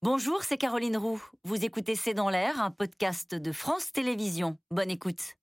Bonjour, c'est Caroline Roux. Vous écoutez C'est dans l'air, un podcast de France Télévisions. Bonne écoute.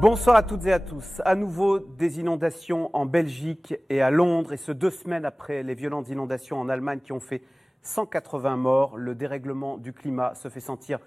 Bonsoir à toutes et à tous. À nouveau des inondations en Belgique et à Londres, et ce deux semaines après les violentes inondations en Allemagne qui ont fait 180 morts. Le dérèglement du climat se fait sentir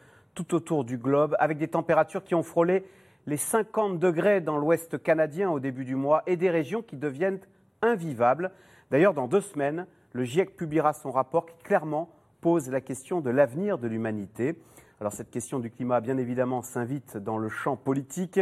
tout autour du globe, avec des températures qui ont frôlé les 50 degrés dans l'ouest canadien au début du mois et des régions qui deviennent invivables. D'ailleurs, dans deux semaines, le GIEC publiera son rapport qui clairement pose la question de l'avenir de l'humanité. Alors cette question du climat, bien évidemment, s'invite dans le champ politique.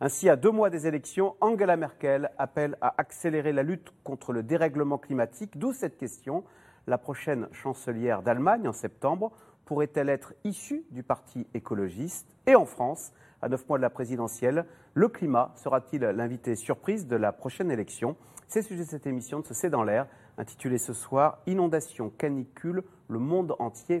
Ainsi, à deux mois des élections, Angela Merkel appelle à accélérer la lutte contre le dérèglement climatique, d'où cette question. La prochaine chancelière d'Allemagne en septembre pourrait-elle être issue du Parti écologiste Et en France, à neuf mois de la présidentielle, le climat sera-t-il l'invité surprise de la prochaine élection C'est le sujet de cette émission de ce C'est dans l'air, intitulée ce soir Inondation, canicule, le monde entier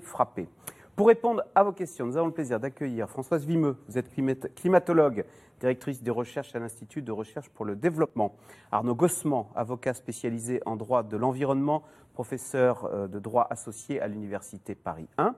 frappé. Pour répondre à vos questions, nous avons le plaisir d'accueillir Françoise Vimeux. Vous êtes climatologue, directrice des recherches à l'Institut de recherche pour le développement. Arnaud Gossement, avocat spécialisé en droit de l'environnement, professeur euh, de droit associé à l'Université Paris 1.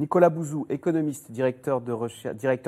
Nicolas Bouzou, économiste, directeur,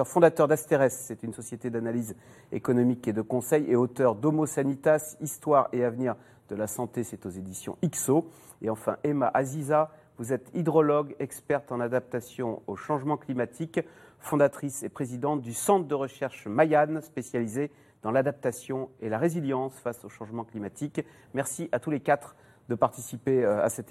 fondateur d'Asteres, c'est une société d'analyse économique et de conseil, et auteur d'Homo Sanitas, Histoire et avenir de la santé, c'est aux éditions IXO. Et enfin, Emma Aziza, vous êtes hydrologue, experte en adaptation au changement climatique, fondatrice et présidente du Centre de recherche Mayan, spécialisé dans l'adaptation et la résilience face au changement climatique. Merci à tous les quatre de participer euh, à cette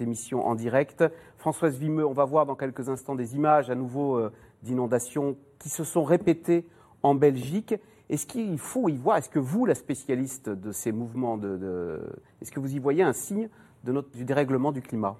émission en direct. Françoise Vimeux, on va voir dans quelques instants des images à nouveau euh, d'inondations qui se sont répétées en Belgique. Est-ce qu'il faut y voir, est-ce que vous, la spécialiste de ces mouvements, de, est-ce que vous y voyez un signe de notre, du dérèglement du climat?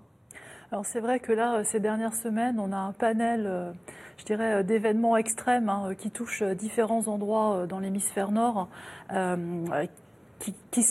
Alors c'est vrai que là, euh, ces dernières semaines, on a un panel, je dirais, d'événements extrêmes hein, qui touchent différents endroits dans l'hémisphère nord, qui, qui,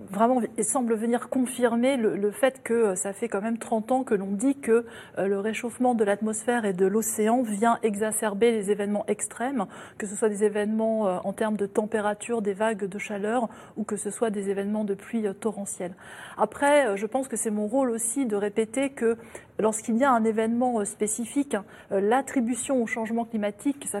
vraiment semble venir confirmer le, fait que euh, ça fait quand même 30 ans que l'on dit que euh, le réchauffement de l'atmosphère et de l'océan vient exacerber les événements extrêmes, que ce soit des événements euh, en termes de température, des vagues de chaleur ou que ce soit des événements de pluie torrentielle. Après, je pense que c'est mon rôle aussi de répéter que lorsqu'il y a un événement spécifique, l'attribution au changement climatique, ça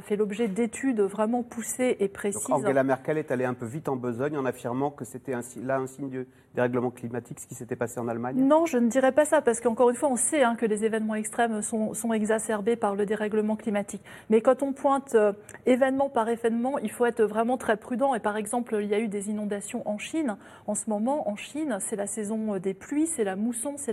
fait l'objet d'études vraiment poussées et précises. Donc Angela Merkel est allée un peu vite en besogne en affirmant que c'était là un signe de dérèglement climatique, ce qui s'était passé en Allemagne? Non, je ne dirais pas ça, parce qu'encore une fois, on sait hein, que les événements extrêmes sont, exacerbés par le dérèglement climatique. Mais quand on pointe euh, événement par événement, il faut être vraiment très prudent. Et par exemple, il y a eu des inondations en Chine. En ce moment, en Chine, c'est la saison euh, des pluies, c'est la mousson, c'est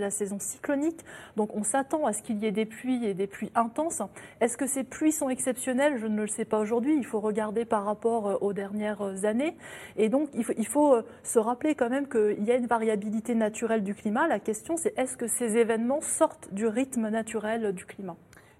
la saison cyclonique. Donc on s'attend à ce qu'il y ait des pluies et des pluies intenses. Est-ce que ces pluies sont exceptionnelles? Je ne le sais pas aujourd'hui. Il faut regarder par rapport euh, aux dernières années. Et donc il faut, il faut se rappeler quand même qu'il y a une variabilité naturelle du climat? La question, c'est est-ce que ces événements sortent du rythme naturel du climat?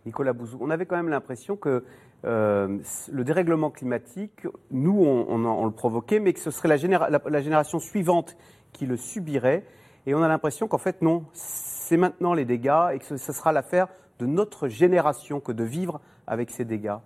Nicolas Bouzou, on avait quand même l'impression que euh, le dérèglement climatique, nous, on, le provoquait, mais que ce serait la, la, génération suivante qui le subirait. Et on a l'impression qu'en fait, non, c'est maintenant les dégâts et que ce sera l'affaire de notre génération que de vivre avec ces dégâts.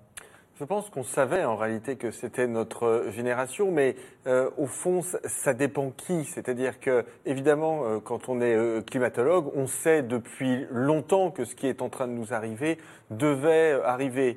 Je pense qu'on savait en réalité que c'était notre génération, mais euh, au fond, ça, dépend qui. C'est-à-dire que, évidemment, euh, quand on est euh, climatologue, on sait depuis longtemps que ce qui est en train de nous arriver devait arriver.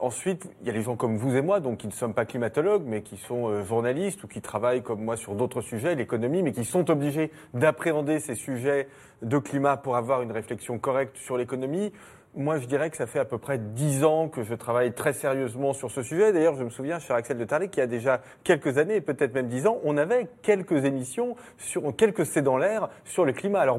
ensuite, il y a les gens comme vous et moi, donc qui ne sommes pas climatologues, mais qui sont journalistes ou qui travaillent comme moi sur d'autres sujets, l'économie, mais qui sont obligés d'appréhender ces sujets de climat pour avoir une réflexion correcte sur l'économie moi, je dirais que ça fait à peu près dix ans que je travaille très sérieusement sur ce sujet. D'ailleurs, je me souviens, cher Axel de Tarlet, qu'il y a déjà quelques années, peut-être même dix ans, on avait quelques émissions, sur quelques C'est dans l'air sur le climat. Alors,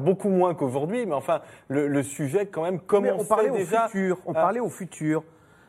beaucoup moins qu'aujourd'hui, mais enfin, le, sujet, quand même, commençait on parlait déjà... Au futur, on parlait au futur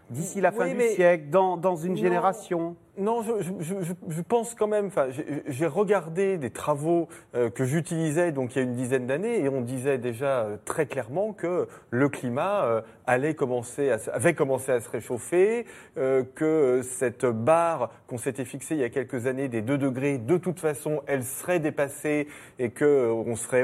d'ici la fin du siècle, dans, dans une génération Non, je, je, je, pense quand même. Enfin, j'ai regardé des travaux euh, que j'utilisais donc il y a une dizaine d'années et on disait déjà euh, très clairement que le climat euh, allait commencer à, avait commencé à se réchauffer, que cette barre qu'on s'était fixée il y a quelques années des 2 degrés, de toute façon, elle serait dépassée et que on serait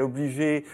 obligé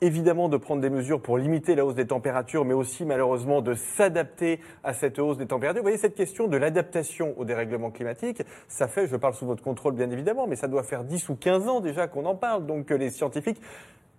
évidemment de prendre des mesures pour limiter la hausse des températures, mais aussi malheureusement de s'adapter à cette hausse des températures. Vous voyez, cette question de l'adaptation au dérèglement climatique, ça fait, je parle sous votre contrôle bien évidemment, mais ça doit faire 10 ou 15 ans déjà qu'on en parle, donc que les scientifiques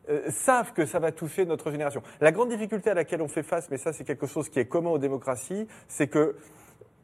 euh, savent que ça va toucher notre génération. La grande difficulté à laquelle on fait face, mais ça c'est quelque chose qui est commun aux démocraties, c'est que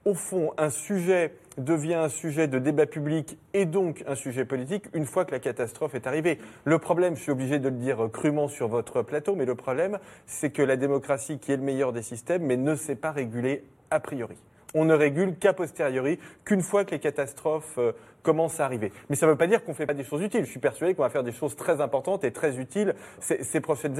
au fond, un sujet devient un sujet de débat public et donc un sujet politique une fois que la catastrophe est arrivée. Le problème, je suis obligé de le dire crûment sur votre plateau, mais le problème, c'est que la démocratie, qui est le meilleur des systèmes, mais ne s'est pas régulée a priori on ne régule qu'a posteriori, qu'une fois que les catastrophes euh, commencent à arriver. Mais ça ne veut pas dire qu'on ne fait pas des choses utiles. Je suis persuadé qu'on va faire des choses très importantes et très utiles ces, prochaines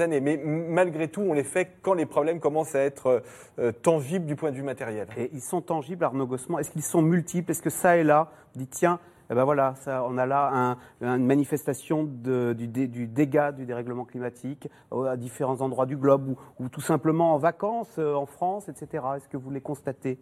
années. Mais malgré tout, on les fait quand les problèmes commencent à être euh, euh, tangibles du point de vue matériel. Et ils sont tangibles, Arnaud Gossement Est-ce qu'ils sont multiples? Est-ce que ça et là, on dit tiens, eh ben voilà, on a là une manifestation du, du, dégât du dérèglement climatique à différents endroits du globe ou, ou tout simplement en vacances en France, etc. Est-ce que vous les constatez?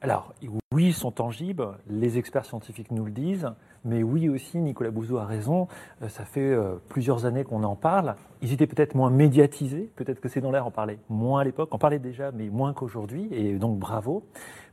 Alors, oui, ils sont tangibles, les experts scientifiques nous le disent, mais oui aussi, Nicolas Bouzou a raison, euh, ça fait euh, plusieurs années qu'on en parle. Ils étaient peut-être moins médiatisés, peut-être que c'est dans l'air, on parlait moins à l'époque, on parlait déjà, mais moins qu'aujourd'hui, et donc bravo.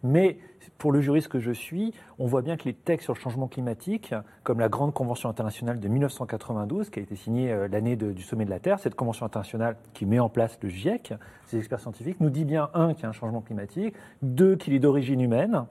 Mais pour le juriste que je suis, on voit bien que les textes sur le changement climatique, comme la Grande Convention internationale de 1992, qui a été signée euh, l'année du sommet de la Terre, cette convention internationale qui met en place le GIEC, ces experts scientifiques, nous dit bien, un, qu'il y a un changement climatique, deux, qu'il est d'origine humaine,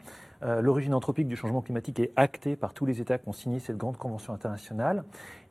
euh, l'origine anthropique du changement climatique est actée par tous les États qui ont signé cette grande convention internationale.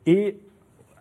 Et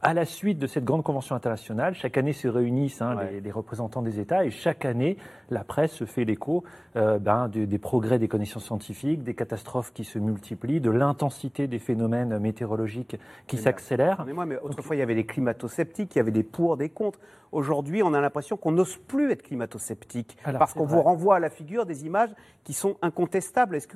à la suite de cette grande convention internationale, chaque année se réunissent hein, les, représentants des États et chaque année, la presse se fait l'écho euh, ben, des progrès des connaissances scientifiques, des catastrophes qui se multiplient, de l'intensité des phénomènes météorologiques qui s'accélèrent. Mais moi, mais autrefois, il y avait les climato-sceptiques, il y avait des pour, des contre. Aujourd'hui, on a l'impression qu'on n'ose plus être climato-sceptique parce qu'on vous renvoie à la figure des images qui sont incontestables. Est-ce que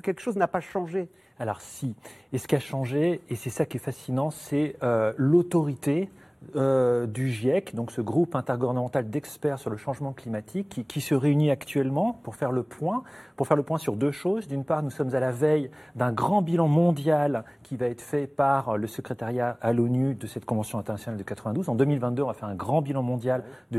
quelque chose n'a pas changé? Alors si. Et ce qui a changé, et c'est ça qui est fascinant, c'est euh, l'autorité euh, du GIEC, donc ce groupe intergouvernemental d'experts sur le changement climatique, qui, se réunit actuellement pour faire le point, pour faire le point sur deux choses. D'une part, nous sommes à la veille d'un grand bilan mondial qui va être fait par le secrétariat à l'ONU de cette convention internationale de 92. En 2022, on va faire un grand bilan mondial de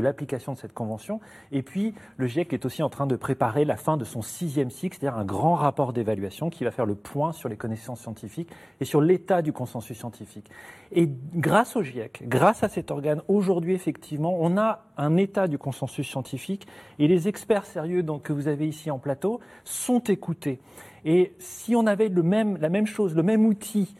l'application de cette convention. Et puis, le GIEC est aussi en train de préparer la fin de son sixième cycle, c'est-à-dire un grand rapport d'évaluation qui va faire le point sur les connaissances scientifiques et sur l'état du consensus scientifique. Et grâce au GIEC, grâce à cet organe, aujourd'hui, effectivement, on a un état du consensus scientifique et les experts sérieux donc, que vous avez ici en plateau sont écoutés. Et si on avait le même, la même chose, le même outil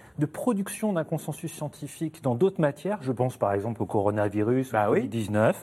de production d'un consensus scientifique dans d'autres matières, je pense par exemple au coronavirus, bah au Covid-19,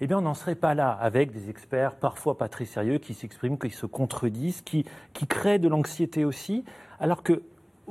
eh bien, on n'en serait pas là avec des experts parfois pas très sérieux qui s'expriment, qui se contredisent, qui, qui créent de l'anxiété aussi, alors que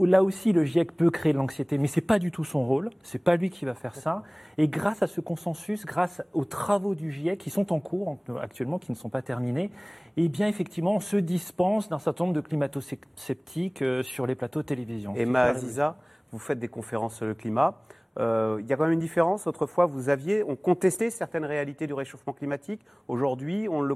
là aussi, le GIEC peut créer de l'anxiété, mais ce n'est pas du tout son rôle, ce n'est pas lui qui va faire ça. Et grâce à ce consensus, grâce aux travaux du GIEC qui sont en cours actuellement, qui ne sont pas terminés, eh bien, effectivement, on se dispense d'un certain nombre de climato-sceptiques euh, sur les plateaux de télévision. Et Aziza, vous faites des conférences sur le climat. Euh, il y a quand même une différence. Autrefois, vous aviez, on contestait certaines réalités du réchauffement climatique. Aujourd'hui, on le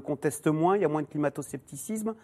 conteste moins. Il y a moins de climato-scepticisme.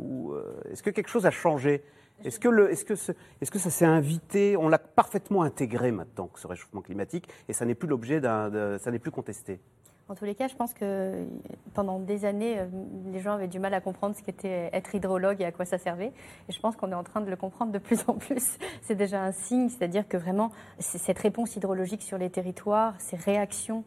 Euh, est-ce que quelque chose a changé? Est-ce que, est que, est que, ça s'est invité On l'a parfaitement intégré maintenant, ce réchauffement climatique, et ça n'est plus l'objet d'un. ça n'est plus contesté? En tous les cas, je pense que pendant des années, euh, les gens avaient du mal à comprendre ce qu'était être hydrologue et à quoi ça servait. Et je pense qu'on est en train de le comprendre de plus en plus. C'est déjà un signe, c'est-à-dire que vraiment, cette réponse hydrologique sur les territoires, ces réactions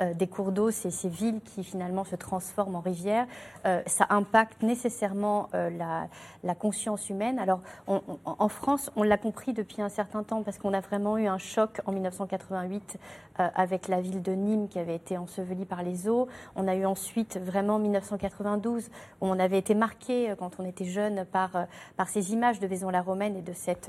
euh, des cours d'eau, ces, villes qui finalement se transforment en rivières, euh, ça impacte nécessairement la, conscience humaine. Alors, en France, on l'a compris depuis un certain temps parce qu'on a vraiment eu un choc en 1988 avec la ville de Nîmes qui avait été ensevelie par les eaux. On a eu ensuite vraiment 1992 où on avait été marqué euh, quand on était jeune par, euh, par ces images de Vaison-la-Romaine et de cette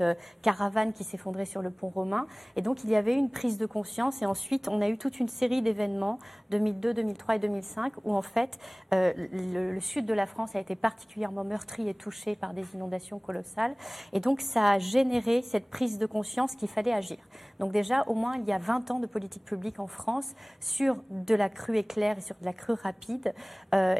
euh, caravane qui s'effondrait sur le pont romain. Et donc il y avait une prise de conscience et ensuite on a eu toute une série d'événements 2002, 2003 et 2005 où en fait le, sud de la France a été particulièrement meurtri et touché par des inondations colossales. Et donc ça a généré cette prise de conscience qu'il fallait agir. Donc déjà au moins il y a 20 ans de politique publique en France sur de la cruauté crue éclair et sur de la crue rapide. Euh,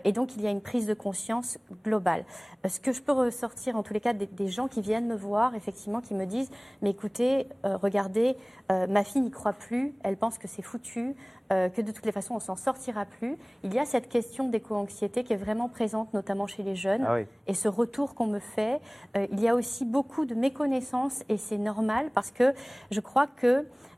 et donc, il y a une prise de conscience globale. Euh, ce que je peux ressortir, en tous les cas, des, des, gens qui viennent me voir, effectivement, qui me disent, mais écoutez, euh, regardez, ma fille n'y croit plus, elle pense que c'est foutu, que de toutes les façons, on s'en sortira plus. Il y a cette question d'éco-anxiété qui est vraiment présente, notamment chez les jeunes. Ah oui. Et ce retour qu'on me fait, il y a aussi beaucoup de méconnaissance et c'est normal parce que je crois que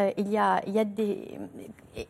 euh,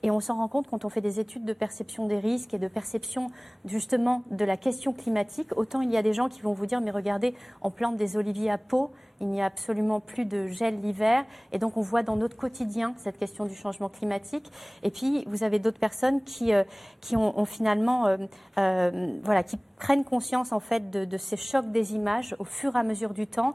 et on s'en rend compte quand on fait des études de perception des risques et de perception justement de la question climatique. Autant il y a des gens qui vont vous dire mais regardez, on plante des oliviers à peau, il n'y a absolument plus de gel l'hiver et donc on voit dans notre quotidien cette question du changement climatique. Et puis vous avez d'autres personnes qui euh, qui ont, ont finalement euh, euh, voilà qui prennent conscience en fait de, de, ces chocs des images au fur et à mesure du temps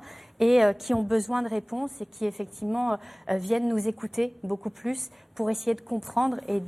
et qui ont besoin de réponses et qui effectivement viennent nous écouter beaucoup plus pour essayer de comprendre et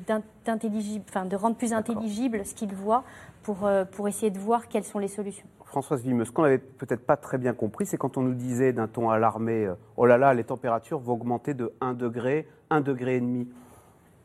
enfin, de rendre plus intelligible ce qu'ils voient pour, pour essayer de voir quelles sont les solutions. Françoise Vimeux, ce qu'on n'avait peut-être pas très bien compris, c'est quand on nous disait d'un ton alarmé, euh, oh là là, les températures vont augmenter de 1 degré, 1 degré et demi.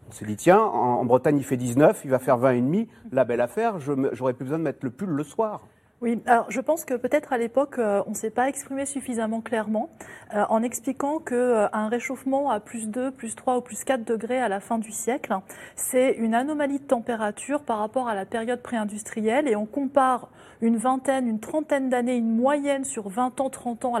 On s'est dit, tiens, en, Bretagne il fait 19, il va faire 20 et demi, la belle affaire, j'aurais plus besoin de mettre le pull le soir. Oui, alors je pense que peut-être à l'époque, euh, on ne s'est pas exprimé suffisamment clairement euh, en expliquant qu'un euh, réchauffement à plus 2, plus 3 ou plus 4 degrés à la fin du siècle, c'est une anomalie de température par rapport à la période pré-industrielle et on compare une vingtaine, une trentaine d'années, une moyenne sur 20 ans, 30 ans à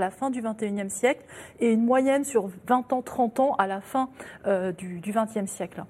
la fin du 21e siècle et une moyenne sur 20 ans, 30 ans à la fin du, du 20e siècle.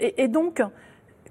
Et donc,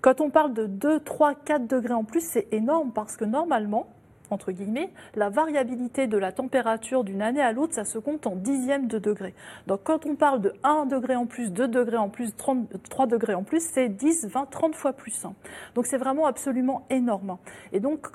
quand on parle de 2, 3, 4 degrés en plus, c'est énorme parce que normalement, entre guillemets, la variabilité de la température d'une année à l'autre, ça se compte en dixièmes de degrés. Donc quand on parle de 1 degré en plus, 2 degrés en plus, 30, 3 degrés en plus, c'est 10, 20, 30 fois plus. Donc c'est vraiment absolument énorme. Et donc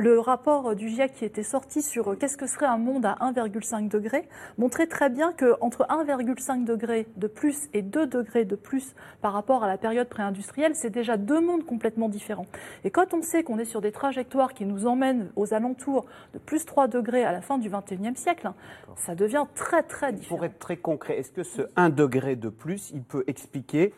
le rapport du GIEC qui était sorti sur qu'est-ce que serait un monde à 1,5 degré montrait très bien qu'entre 1,5 degré de plus et 2 degrés de plus par rapport à la période pré-industrielle, c'est déjà deux mondes complètement différents. Et quand on sait qu'on est sur des trajectoires qui nous emmènent aux alentours de plus 3 degrés à la fin du 21e siècle, ça devient très très différent. Pour être très concret, est-ce que ce 1 degré de plus, il peut expliquer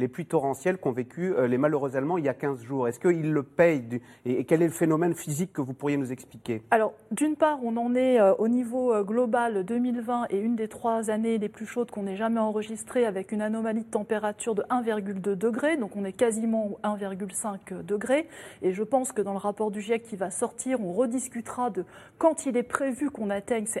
les pluies torrentielles qu'ont vécu les malheureux Allemands il y a 15 jours Est-ce qu'ils le payent. Et quel est le phénomène physique que vous pourriez nous expliquer? Alors, d'une part, on en est euh, au niveau euh, global 2020 et une des trois années les plus chaudes qu'on ait jamais enregistrées avec une anomalie de température de 1,2 degré, donc on est quasiment 1,5 degré. Et je pense que dans le rapport du GIEC qui va sortir, on rediscutera de quand il est prévu qu'on atteigne ces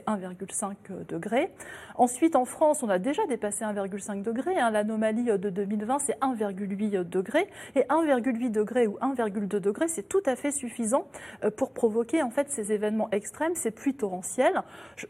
1,5 degrés. Ensuite, en France, on a déjà dépassé 1,5 degré. Hein. L'anomalie de 2020, c'est 1,8 degré. Et 1,8 degré ou 1,2 degré, c'est tout à fait suffisant euh, pour provoquer en fait ces événements extrêmes, ces pluies torrentielles.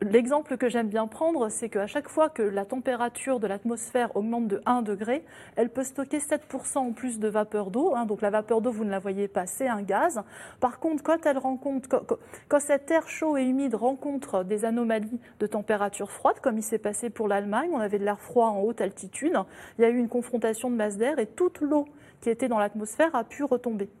L'exemple que j'aime bien prendre, c'est qu'à chaque fois que la température de l'atmosphère augmente de 1 degré, elle peut stocker 7% en plus de vapeur d'eau. Hein. Donc la vapeur d'eau, vous ne la voyez pas, c'est un gaz. Par contre, quand elle rencontre, quand, quand air chaud et humide rencontre des anomalies de température froide, comme il s'est passé pour l'Allemagne, on avait de l'air froid en haute altitude, il y a eu une confrontation de masse d'air et toute l'eau qui était dans l'atmosphère a pu retomber.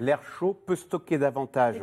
L'air chaud peut stocker davantage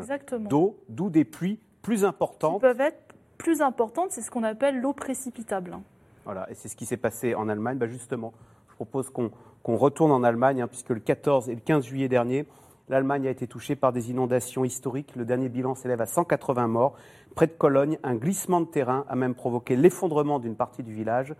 d'eau, d'où des pluies plus importantes. Qui peuvent être plus importantes, c'est ce qu'on appelle l'eau précipitable. Voilà, et c'est ce qui s'est passé en Allemagne. Ben justement, je propose qu'on qu retourne en Allemagne, hein, puisque le 14 et le 15 juillet dernier, l'Allemagne a été touchée par des inondations historiques. Le dernier bilan s'élève à 180 morts. Près de Cologne, un glissement de terrain a même provoqué l'effondrement d'une partie du village.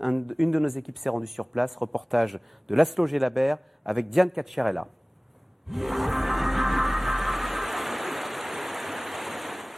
Un, une de nos équipes s'est rendue sur place. Reportage de Laszlo Gelabert avec Diane Cacciarella.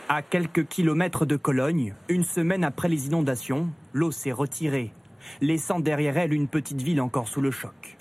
À quelques kilomètres de Cologne, une semaine après les inondations, l'eau s'est retirée, laissant derrière elle une petite ville encore sous le choc.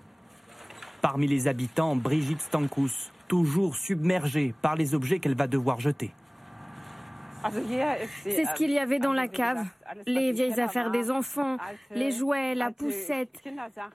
Parmi les habitants, Brigitte Stankus, toujours submergée par les objets qu'elle va devoir jeter. C'est ce qu'il y avait dans la cave. Les vieilles affaires des enfants, les jouets, la poussette,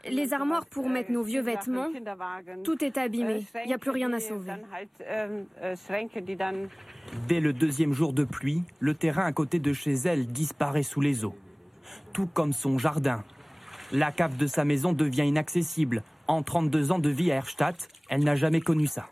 les armoires pour mettre nos vieux vêtements. Tout est abîmé. Il n'y a plus rien à sauver. Dès le deuxième jour de pluie, le terrain à côté de chez elle disparaît sous les eaux. Tout comme son jardin. La cave de sa maison devient inaccessible. En 32 ans de vie à Erstadt, elle n'a jamais connu ça.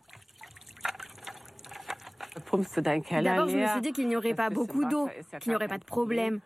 D'abord, je me suis dit qu'il n'y aurait pas beaucoup d'eau, qu'il n'y aurait pas de problème.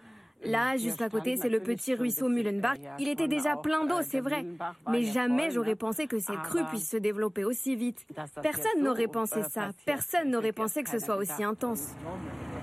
Là, juste à côté, c'est le petit ruisseau Mühlenbach. Il était déjà plein d'eau, c'est vrai. Mais jamais j'aurais pensé que cette crue puisse se développer aussi vite. Personne n'aurait pensé ça. Personne n'aurait pensé que ce soit aussi intense.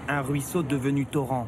Un ruisseau devenu torrent.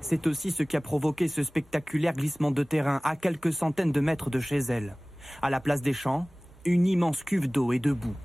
C'est aussi ce qui a provoqué ce spectaculaire glissement de terrain à quelques centaines de mètres de chez elle. À la place des champs, une immense cuve d'eau et de boue.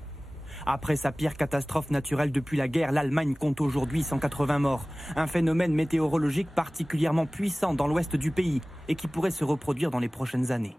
Après sa pire catastrophe naturelle depuis la guerre, l'Allemagne compte aujourd'hui 180 morts. Un phénomène météorologique particulièrement puissant dans l'ouest du pays et qui pourrait se reproduire dans les prochaines années.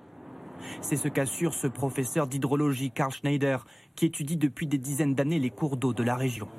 C'est ce qu'assure ce professeur d'hydrologie Karl Schneider, qui étudie depuis des dizaines d'années les cours d'eau de la région.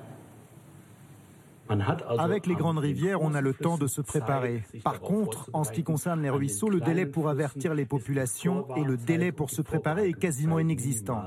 Avec les grandes rivières, on a le temps de se préparer. Par contre, en ce qui concerne les ruisseaux, le délai pour avertir les populations et le délai pour se préparer est quasiment inexistant.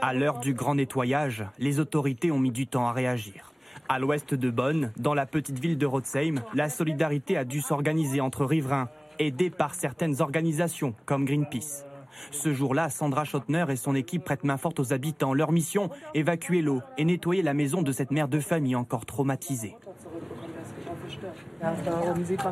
À l'heure du grand nettoyage, les autorités ont mis du temps à réagir. À l'ouest de Bonn, dans la petite ville de Rotsheim, la solidarité a dû s'organiser entre riverains, aidés par certaines organisations comme Greenpeace. Ce jour-là, Sandra Schottner et son équipe prêtent main forte aux habitants. Leur mission, évacuer l'eau et nettoyer la maison de cette mère de famille encore traumatisée.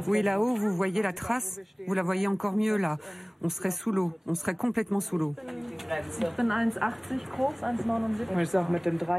Oui, là-haut, vous voyez la trace Vous la voyez encore mieux là. On serait sous l'eau, on serait complètement sous l'eau.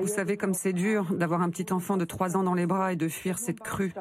Vous savez comme c'est dur d'avoir un petit enfant de 3 ans dans les bras et de fuir cette crue.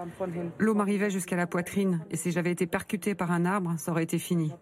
L'eau m'arrivait jusqu'à la poitrine et si j'avais été percutée par un arbre, ça aurait été fini.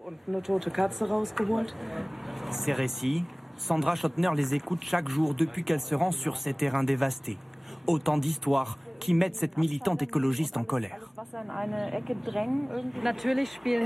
Ces récits, Sandra Schottner les écoute chaque jour depuis qu'elle se rend sur ces terrains dévastés. Autant d'histoires qui mettent cette militante écologiste en colère.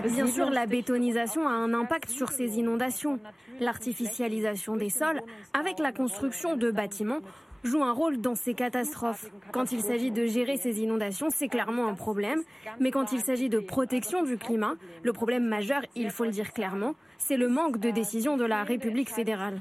Bien sûr, la bétonisation a un impact sur ces inondations. L'artificialisation des sols, avec la construction de bâtiments, joue un rôle dans ces catastrophes. Quand il s'agit de gérer ces inondations, c'est clairement un problème. Mais quand il s'agit de protection du climat, le problème majeur, il faut le dire clairement, c'est le manque de décision de la République fédérale.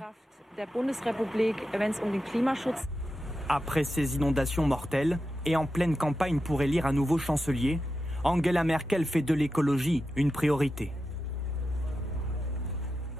Après ces inondations mortelles, et en pleine campagne pour élire un nouveau chancelier, Angela Merkel fait de l'écologie une priorité.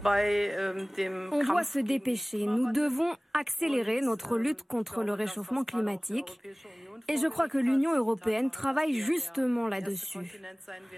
On doit se dépêcher. Nous devons accélérer notre lutte contre le réchauffement climatique. Et je crois que l'Union européenne travaille justement là-dessus.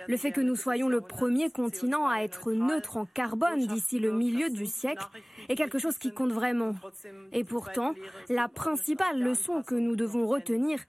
Le fait que nous soyons le premier continent à être neutre en carbone d'ici le milieu du siècle est quelque chose qui compte vraiment. Et pourtant, la principale leçon que nous devons retenir,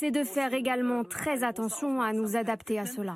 c'est de faire également très attention à nous adapter à cela.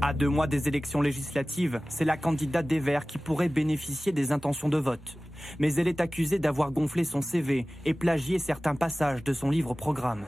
À deux mois des élections législatives, c'est la candidate des Verts qui pourrait bénéficier des intentions de vote. Mais elle est accusée d'avoir gonflé son CV et plagié certains passages de son livre programme.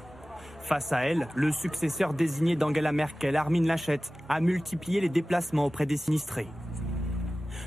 Face à elle, le successeur désigné d'Angela Merkel, Armin Laschet, a multiplié les déplacements auprès des sinistrés.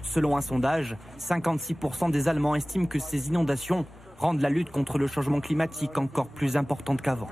Selon un sondage, 56% des Allemands estiment que ces inondations rendent la lutte contre le changement climatique encore plus importante qu'avant.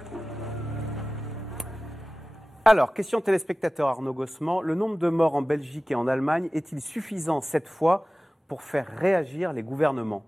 Alors, question téléspectateur Arnaud Gossement. Le nombre de morts en Belgique et en Allemagne est-il suffisant cette fois pour faire réagir les gouvernements?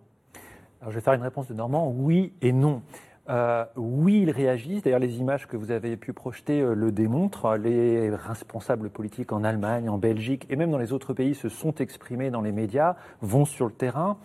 Alors, Je vais faire une réponse de Normand, oui et non. Euh, oui, ils réagissent. D'ailleurs, les images que vous avez pu projeter euh, le démontrent. Les responsables politiques en Allemagne, en Belgique et même dans les autres pays se sont exprimés dans les médias, vont sur le terrain.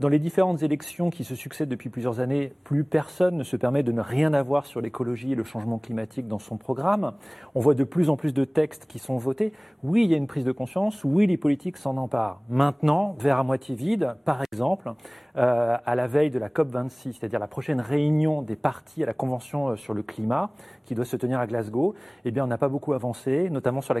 Dans les différentes élections qui se succèdent depuis plusieurs années, plus personne ne se permet de ne rien avoir sur l'écologie et le changement climatique dans son programme. On voit de plus en plus de textes qui sont votés. Oui, il y a une prise de conscience. Oui, les politiques s'en emparent. Maintenant, vers à moitié vide, par exemple, euh, à la veille de la COP26, c'est-à-dire la prochaine réunion des partis à la Convention euh, sur le climat, qui doit se tenir à Glasgow, eh bien, on n'a pas beaucoup avancé, notamment sur la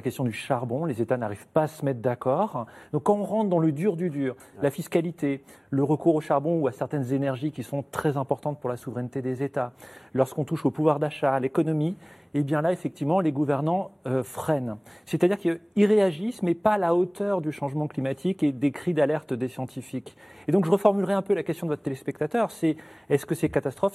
question du charbon. Les États n'arrivent pas à se mettre d'accord. Donc, quand on rentre dans le dur du dur, la fiscalité, le recours au charbon ou à certaines énergies qui sont très importantes pour la souveraineté des États, lorsqu'on touche au pouvoir d'achat, à l'économie, eh bien là, effectivement, les gouvernants euh, freinent. C'est-à-dire qu'ils réagissent, mais pas à la hauteur du changement climatique et des cris d'alerte des scientifiques. Et donc, je reformulerai un peu la question de votre téléspectateur, c'est est-ce que ces catastrophes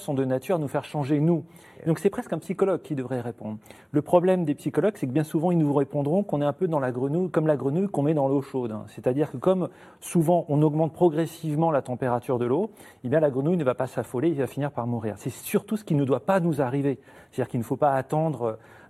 sont de nature à nous faire changer, nous? Donc, c'est presque un psychologue qui devrait répondre. Le problème des psychologues, c'est que bien souvent, ils nous répondront qu'on est un peu dans la grenouille, comme la grenouille qu'on met dans l'eau chaude. C'est-à-dire que comme souvent, on augmente progressivement la température de l'eau, eh bien, la grenouille ne va pas s'affoler, il va finir par mourir. C'est surtout ce qui ne doit pas nous arriver. C'est-à-dire qu'il ne faut pas attendre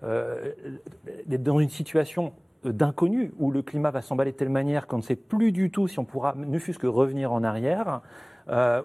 euh, d'être dans une situation d'inconnu où le climat va s'emballer de telle manière qu'on ne sait plus du tout si on pourra ne fût-ce que revenir en arrière.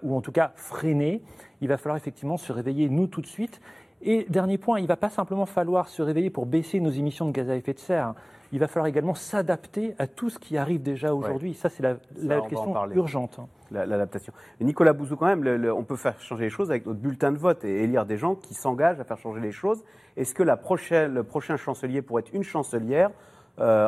ou en tout cas freiner. Il va falloir effectivement se réveiller, nous, tout de suite. Et dernier point, il ne va pas simplement falloir se réveiller pour baisser nos émissions de gaz à effet de serre. Il va falloir également s'adapter à tout ce qui arrive déjà aujourd'hui. Ça, c'est la, question urgente. L'adaptation. Nicolas Bouzou, quand même, on peut faire changer les choses avec notre bulletin de vote et élire des gens qui s'engagent à faire changer les choses. Est-ce que la prochaine, le prochain chancelier pourrait être une chancelière euh,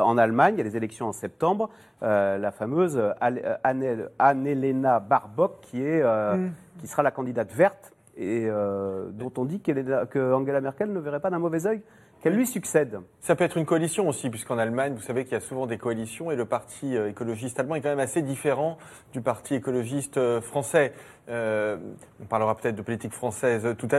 en Allemagne, il y a les élections en septembre, euh, la fameuse Anne-Helena Barbock qui, est, euh, mm. qui sera la candidate verte et dont on dit que Angela Merkel ne verrait pas d'un mauvais œil? Qu'elle lui succède. Ça peut être une coalition aussi, puisqu'en Allemagne, vous savez qu'il y a souvent des coalitions et le parti euh, écologiste allemand est quand même assez différent du parti écologiste euh, français. Euh, on parlera peut-être de politique française tout à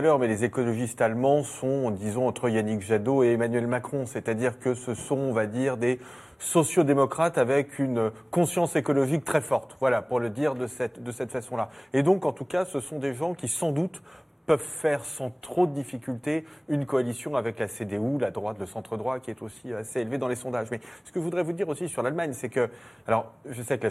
l'heure, mais les écologistes allemands sont, disons, entre Yannick Jadot et Emmanuel Macron, c'est-à-dire que ce sont, on va dire, des sociodémocrates avec une conscience écologique très forte, voilà, pour le dire de cette, de cette façon-là. Et donc, en tout cas, ce sont des gens qui, sans doute, peuvent faire sans trop de difficulté une coalition avec la CDU, la droite, le centre-droit, qui est aussi assez élevé dans les sondages. Mais ce que je voudrais vous dire aussi sur l'Allemagne, c'est que, alors, je sais que la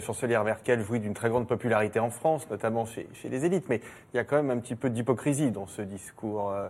chancelière Merkel jouit d'une très grande popularité en France, notamment chez, les élites, mais il y a quand même un petit peu d'hypocrisie dans ce discours euh,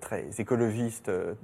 très écologiste euh,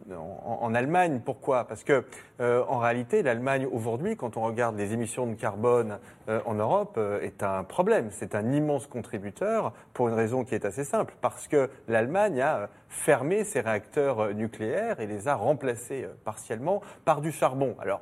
en, Allemagne. Pourquoi? Parce que, euh, en réalité, l'Allemagne aujourd'hui, quand on regarde les émissions de carbone en Europe, est un problème. C'est un immense contributeur pour une raison qui est assez simple, parce que l'Allemagne a fermé ses réacteurs euh, nucléaires et les a remplacés euh, partiellement par du charbon. Alors,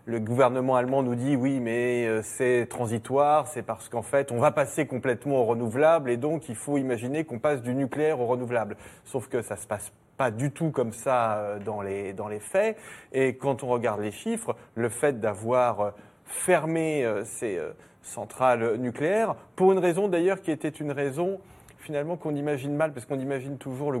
le gouvernement allemand nous dit oui, mais euh, c'est transitoire, c'est parce qu'en fait, on va passer complètement au renouvelable et donc il faut imaginer qu'on passe du nucléaire au renouvelable. Sauf que ça se passe pas du tout comme ça dans les, dans les faits. Et quand on regarde les chiffres, le fait d'avoir fermé ces centrales nucléaires, pour une raison d'ailleurs qui était une raison finalement qu'on imagine mal, parce qu'on imagine toujours le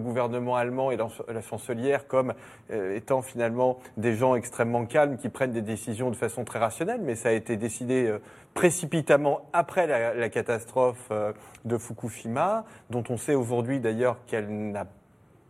gouvernement allemand et la chancelière comme euh, étant finalement des gens extrêmement calmes qui prennent des décisions de façon très rationnelle, mais ça a été décidé euh, précipitamment après la, catastrophe euh, de Fukushima, dont on sait aujourd'hui d'ailleurs qu'elle n'a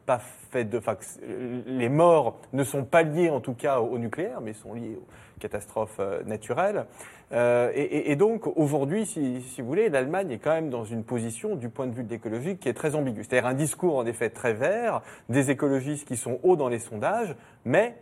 pas fait de. Les morts ne sont pas liés en tout cas au nucléaire, mais sont liés aux catastrophes naturelles. Euh, et, donc aujourd'hui, si, vous voulez, l'Allemagne est quand même dans une position du point de vue de l'écologie qui est très ambiguë. C'est-à-dire un discours en effet très vert, des écologistes qui sont hauts dans les sondages, mais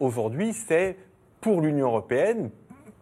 aujourd'hui c'est pour l'Union européenne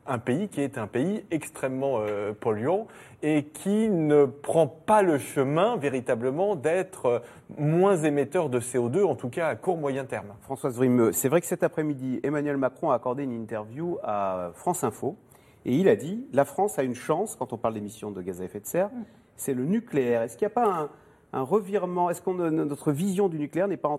un pays qui est un pays extrêmement euh, polluant et qui ne prend pas le chemin véritablement d'être euh, moins émetteur de CO2, en tout cas à court moyen terme. Françoise Vrimeux, c'est vrai que cet après-midi, Emmanuel Macron a accordé une interview à France Info et il a dit, la France a une chance, quand on parle d'émissions de gaz à effet de serre, c'est le nucléaire. Est-ce qu'il n'y a pas un, revirement? Est-ce que notre vision du nucléaire n'est pas en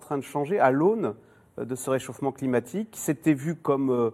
train de changer à l'aune euh, de ce réchauffement climatique? C'était vu comme euh,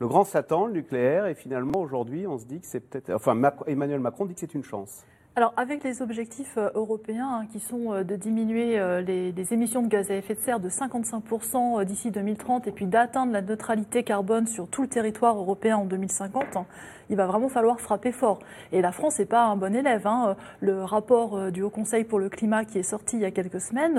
le grand Satan, le nucléaire, et finalement aujourd'hui, on se dit que c'est peut-être. Enfin, Emmanuel Macron dit que c'est une chance. Alors, avec les objectifs euh, européens hein, qui sont euh, de diminuer euh, les, émissions de gaz à effet de serre de 55% d'ici 2030 et puis d'atteindre la neutralité carbone sur tout le territoire européen en 2050, hein, il va vraiment falloir frapper fort. Et la France n'est pas un bon élève. Hein. Le rapport du Haut Conseil pour le climat qui est sorti il y a quelques semaines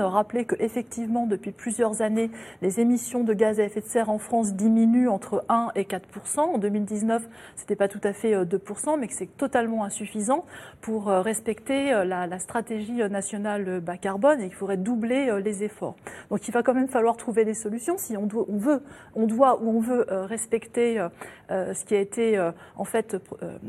rappelait qu'effectivement, depuis plusieurs années, les émissions de gaz à effet de serre en France diminuent entre 1 et 4% En 2019, ce n'était pas tout à fait 2% mais que c'est totalement insuffisant pour respecter euh, la, stratégie nationale bas carbone et qu'il faudrait doubler euh, les efforts. Donc il va quand même falloir trouver des solutions si on, doit, on veut, on doit ou on veut euh, respecter ce qui a été en fait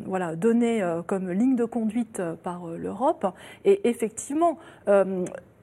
voilà, donné comme ligne de conduite par l'Europe. Et effectivement,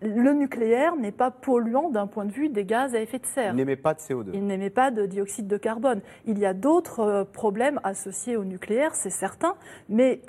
le nucléaire n'est pas polluant d'un point de vue des gaz à effet de serre. Il n'émet pas de CO2. Il n'émet pas de dioxyde de carbone. Il y a d'autres problèmes associés au nucléaire, c'est certain, mais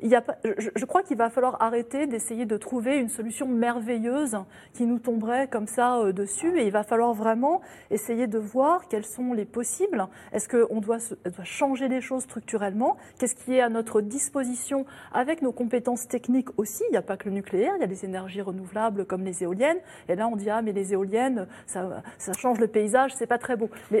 je, crois qu'il va falloir arrêter d'essayer de trouver une solution merveilleuse qui nous tomberait comme ça euh, dessus. Et il va falloir vraiment essayer de voir quels sont les possibles. Est-ce qu'on doit, doit, changer les choses structurellement? Qu'est-ce qui est à notre disposition avec nos compétences techniques aussi? Il n'y a pas que le nucléaire, il y a des énergies renouvelables comme les éoliennes. Et là, on dit ah mais les éoliennes, ça, ça change le paysage, c'est pas très beau. Mais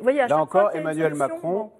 voyez, là encore, Emmanuel Macron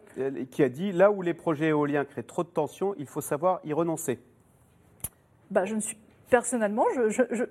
qui a dit là où les projets éoliens créent trop de tensions, il faut savoir y renoncer. Bah, je ne suis personnellement, je,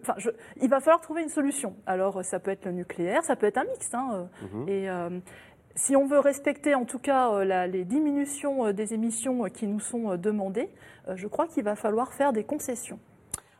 il va falloir trouver une solution. Alors, ça peut être le nucléaire, ça peut être un mix. Hein, euh, mhm. Et euh, si on veut respecter en tout cas euh, les diminutions des émissions qui nous sont demandées, je crois qu'il va falloir faire des concessions.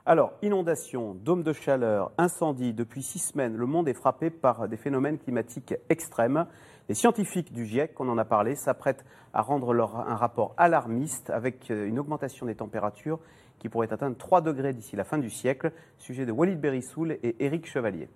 Alors, inondations, dôme de chaleur, incendie, depuis six semaines, le monde est frappé par des phénomènes climatiques extrêmes. Les scientifiques du GIEC, on en a parlé, s'apprêtent à rendre leur, un rapport alarmiste avec euh, une augmentation des températures qui pourrait atteindre 3 degrés d'ici la fin du siècle. Sujet de Walid Berissoul et Éric Chevalier.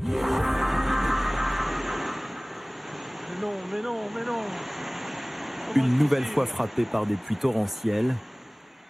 Mais non, mais non, mais non Une nouvelle fois frappée par des pluies torrentielles,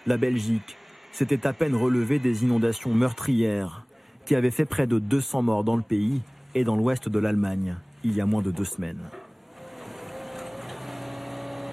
la Belgique s'était à peine relevée des inondations meurtrières qui avaient fait près de 200 morts dans le pays et dans l'ouest de l'Allemagne il y a moins de deux semaines.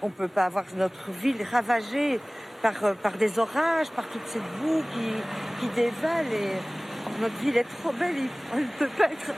On ne peut pas avoir notre ville ravagée par, euh, par des orages, par toute cette boue qui, qui dévale. Et notre ville est trop belle, elle ne peut pas être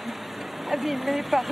abîmée par,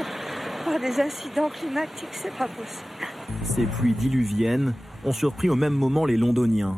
par des incidents climatiques, c'est pas possible. Ces pluies diluviennes ont surpris au même moment les Londoniens.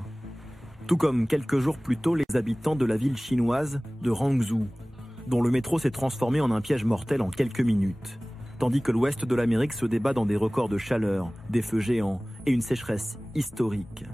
Tout comme quelques jours plus tôt les habitants de la ville chinoise de Rangzhou, dont le métro s'est transformé en un piège mortel en quelques minutes tandis que l'ouest de l'Amérique se débat dans des records de chaleur, des feux géants et une sécheresse historique.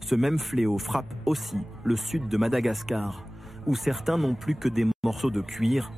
Ce même fléau frappe aussi le sud de Madagascar, où certains n'ont plus que des morceaux de cuir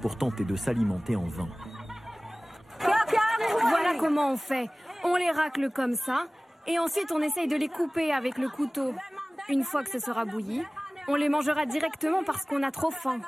pour tenter de s'alimenter en vain. Voilà comment on fait. On les racle comme ça, et ensuite on essaye de les couper avec le couteau. Une fois que ce sera bouilli, on les mangera directement parce qu'on a trop faim.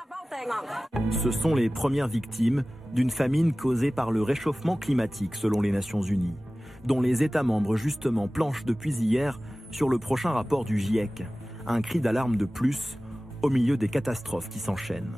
Ce sont les premières victimes d'une famine causée par le réchauffement climatique selon les Nations Unies, dont les États membres justement planchent depuis hier sur le prochain rapport du GIEC. Un cri d'alarme de plus au milieu des catastrophes qui s'enchaînent.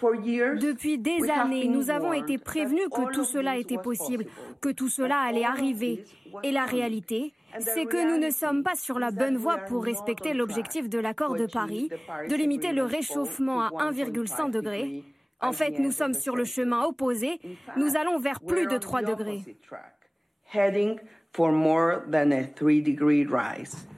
Depuis des années, nous avons été prévenus que tout cela était possible, que tout cela allait arriver. Et la réalité, c'est que nous ne sommes pas sur la bonne voie pour respecter l'objectif de l'accord de Paris, de limiter le réchauffement à 1,5 degré. En fait, nous sommes sur le chemin opposé. Nous allons vers plus de 3 degrés.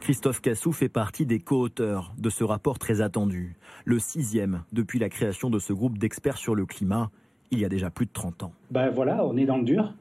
Christophe Cassou fait partie des co-auteurs de ce rapport très attendu, le sixième depuis la création de ce groupe d'experts sur le climat, il y a déjà plus de 30 ans. Ben voilà, on est dans le dur.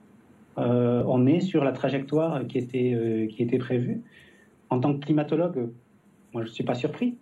Euh, on est sur la trajectoire qui était, euh, qui était prévue. En tant que climatologue, moi je ne suis pas surpris.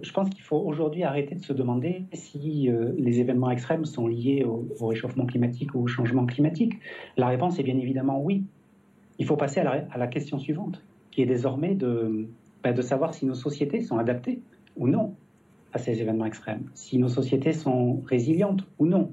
Je pense qu'il faut aujourd'hui arrêter de se demander si euh, les événements extrêmes sont liés au, réchauffement climatique ou au changement climatique. La réponse est bien évidemment oui. Il faut passer à la, question suivante, qui est désormais de, ben, de savoir si nos sociétés sont adaptées ou non à ces événements extrêmes, si nos sociétés sont résilientes ou non.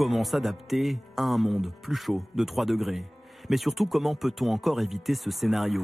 Comment s'adapter à un monde plus chaud de 3 degrés Mais surtout, comment peut-on encore éviter ce scénario?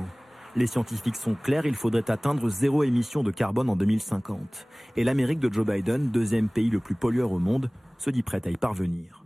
Les scientifiques sont clairs, il faudrait atteindre zéro émission de carbone en 2050. Et l'Amérique de Joe Biden, deuxième pays le plus pollueur au monde, se dit prête à y parvenir.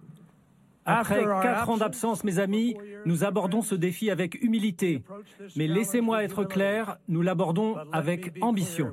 Après quatre ans d'absence, mes amis, nous abordons ce défi avec humilité. Mais laissez-moi être clair, nous l'abordons avec ambition.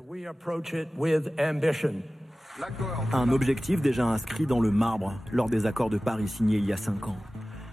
Un objectif déjà inscrit dans le marbre lors des accords de Paris signés il y a cinq ans.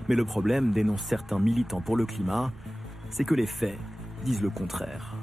Mais le problème, dénoncent certains militants pour le climat, c'est que les faits disent le contraire.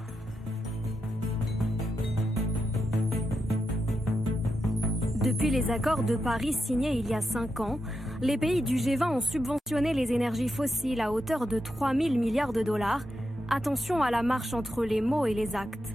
Depuis les accords de Paris signés il y a cinq ans, les pays du G20 ont subventionné les énergies fossiles à hauteur de 3 000 milliards de dollars. Attention à la marche entre les mots et les actes.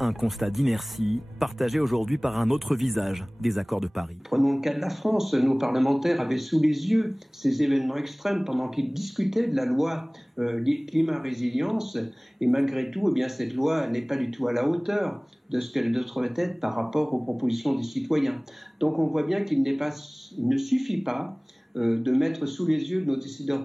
Un constat d'inertie partagé aujourd'hui par un autre visage des accords de Paris. Prenons le cas de la France. Nos parlementaires avaient sous les yeux ces événements extrêmes pendant qu'ils discutaient de la loi euh, climat-résilience. Et malgré tout, eh bien, cette loi n'est pas du tout à la hauteur de ce qu'elle devrait être par rapport aux propositions des citoyens. Donc on voit bien qu'il ne suffit pas de mettre sous les yeux de nos décideurs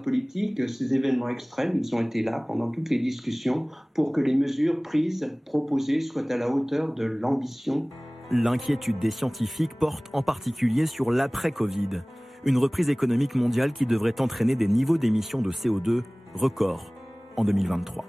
politiques ces événements extrêmes. Ils ont été là pendant toutes les discussions pour que les mesures prises, proposées, soient à la hauteur de l'ambition. L'inquiétude des scientifiques porte en particulier sur l'après-Covid, une reprise économique mondiale qui devrait entraîner des niveaux d'émissions de CO2 records en 2023.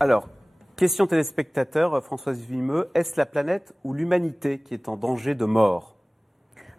Alors, question téléspectateur, Françoise Vimeux, est-ce la planète ou l'humanité qui est en danger de mort?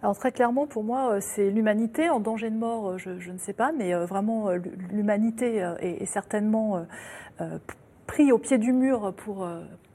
Alors très clairement, pour moi, euh, c'est l'humanité en danger de mort, euh, je, ne sais pas, mais euh, vraiment l'humanité est, certainement pris au pied du mur pour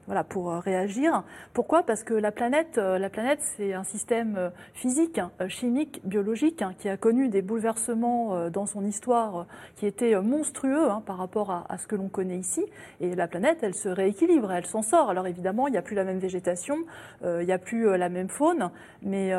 voilà, pour réagir. Pourquoi? Parce que la planète, la planète, c'est un système physique, hein, chimique, biologique, hein, qui a connu des bouleversements dans son histoire qui étaient monstrueux hein, par rapport à, ce que l'on connaît ici. Et la planète, elle se rééquilibre, elle s'en sort. Alors évidemment, il n'y a plus la même végétation, il n'y a plus la même faune, mais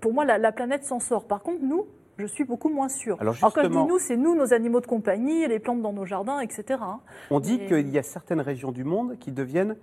pour moi, la planète s'en sort. Par contre, nous, je suis beaucoup moins sûre. Alors, quand je dis nous, c'est nous, nos animaux de compagnie, les plantes dans nos jardins, etc. Hein. On dit qu'il y a certaines régions du monde qui deviennent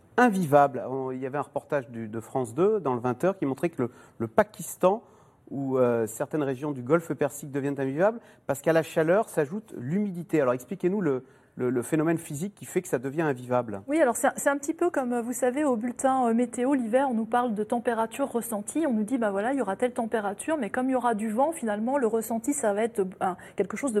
invivables. Il y avait un reportage de France 2 dans le 20h qui montrait que le, Pakistan ou euh, certaines régions du Golfe Persique deviennent invivables parce qu'à la chaleur s'ajoute l'humidité. Alors expliquez-nous le, le, phénomène physique qui fait que ça devient invivable. Oui, alors c'est un petit peu comme vous savez au bulletin euh, météo l'hiver, on nous parle de température ressentie, on nous dit bah voilà il y aura telle température, mais comme il y aura du vent, finalement le ressenti ça va être euh, quelque chose de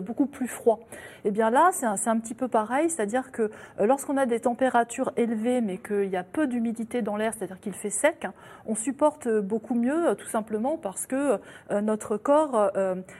beaucoup plus froid. Et eh bien là c'est un, petit peu pareil, c'est-à-dire que euh, lorsqu'on a des températures élevées mais qu'il y a peu d'humidité dans l'air, c'est-à-dire qu'il fait sec, on supporte beaucoup mieux tout simplement parce que notre corps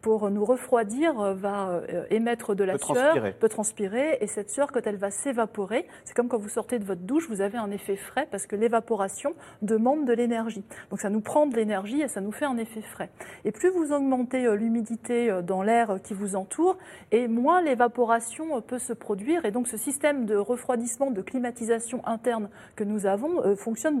pour nous refroidir va émettre de la sueur, peut transpirer et cette sueur, quand elle va s'évaporer, c'est comme quand vous sortez de votre douche, vous avez un effet frais parce que l'évaporation demande de l'énergie. Donc ça nous prend de l'énergie et ça nous fait un effet frais. Et plus vous augmentez euh, l'humidité euh, dans l'air qui vous entoure, et moins l'évaporation euh, peut se produire. Et donc ce système de refroidissement, de climatisation interne que nous avons fonctionne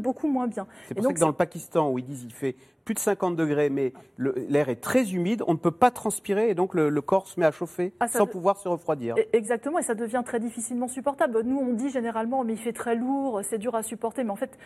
beaucoup moins bien. C'est pour ça que dans le Pakistan, où ils disent il fait plus de 50 degrés, mais l'air est très humide, on ne peut pas transpirer et donc le, corps se met à chauffer ah, sans pouvoir se refroidir. E, exactement, et ça devient très difficilement supportable. Nous, on dit généralement, mais il fait très lourd, c'est dur à supporter, mais en fait,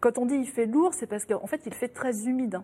quand on dit il fait lourd, c'est parce qu'en fait, il fait très humide.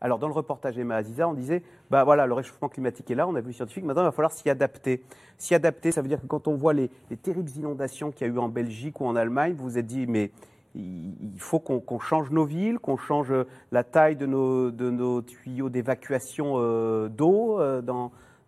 Alors, dans le reportage Emma Aziza, on disait bah voilà, le réchauffement climatique est là, on a vu scientifique, maintenant il va falloir s'y adapter. S'y adapter, ça veut dire que quand on voit les, les terribles inondations qu'il y a eu en Belgique ou en Allemagne, vous vous êtes dit, mais il faut qu'on change nos villes, qu'on change la taille de nos, de nos tuyaux d'évacuation euh, d'eau euh,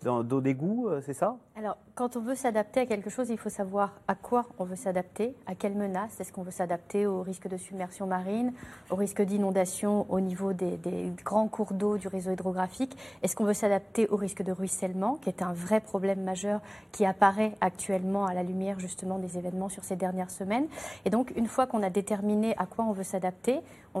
d'eau d'égout, euh, c'est ça? Alors, quand on veut s'adapter à quelque chose, il faut savoir à quoi on veut s'adapter, à quelle menace. Est-ce qu'on veut s'adapter au risque de submersion marine, au risque d'inondation au niveau des, grands cours d'eau du réseau hydrographique Est-ce qu'on veut s'adapter au risque de ruissellement, qui est un vrai problème majeur qui apparaît actuellement à la lumière justement des événements sur ces dernières semaines? Et donc, une fois qu'on a déterminé à quoi on veut s'adapter, on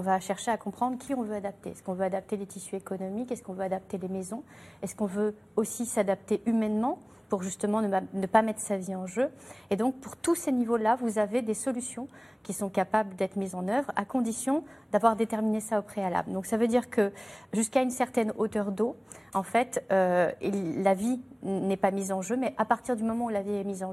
va chercher à comprendre qui on veut adapter. Est-ce qu'on veut adapter les tissus économiques? Est-ce qu'on veut adapter les maisons? Est-ce qu'on veut aussi s'adapter humainement? Pour justement ne, pas mettre sa vie en jeu. Et donc, pour tous ces niveaux-là, vous avez des solutions qui sont capables d'être mises en œuvre à condition d'avoir déterminé ça au préalable. Donc, ça veut dire que jusqu'à une certaine hauteur d'eau, en fait, euh, la vie n'est pas mise en jeu, mais à partir du moment où la vie est mise en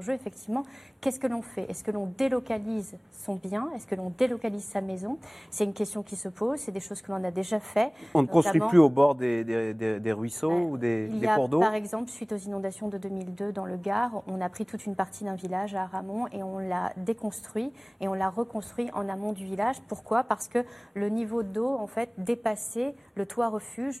jeu, effectivement, qu'est-ce que l'on fait? Est-ce que l'on délocalise son bien? Est-ce que l'on délocalise sa maison? C'est une question qui se pose, c'est des choses que l'on a déjà fait. On ne construit plus au bord des, des, ruisseaux ou des, cours d'eau? Par exemple, suite aux inondations de 2002 dans le Gard, on a pris toute une partie d'un village à Ramon et on l'a déconstruit et on l'a reconstruit en amont du village. Pourquoi? Parce que le niveau d'eau, en fait, dépassait le toit refuge,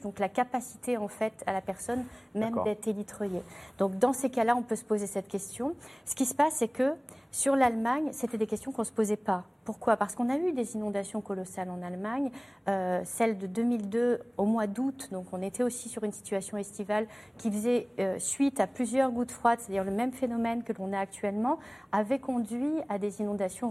donc la capacité, en fait, à la personne même d'être élitreillée. Donc dans ces cas-là, on peut se poser cette question. Ce qui se passe, c'est que sur l'Allemagne, c'était des questions qu'on ne se posait pas. Pourquoi? Parce qu'on a eu des inondations colossales en Allemagne. Euh, celle de 2002 au mois d'août, donc on était aussi sur une situation estivale qui faisait euh, suite à plusieurs gouttes froides, c'est-à-dire le même phénomène que l'on a actuellement, avait conduit à des inondations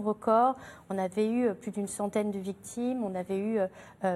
records. On avait eu euh, plus d'une centaine de victimes, on avait eu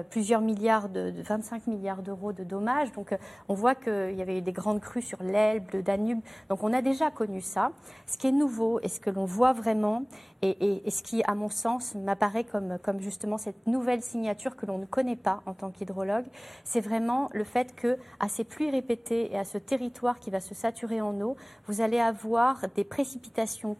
plusieurs milliards, de, 25 milliards d'euros de dommages. Donc on voit qu'il y avait eu des grandes crues sur l'Elbe, le Danube. Donc on a déjà connu ça. Ce qui est nouveau et ce que l'on voit vraiment, et, ce qui, à mon sens, m'apparaît comme, comme justement cette nouvelle signature que l'on ne connaît pas en tant qu'hydrologue, c'est vraiment le fait que, à ces pluies répétées et à ce territoire qui va se saturer en eau, vous allez avoir des précipitations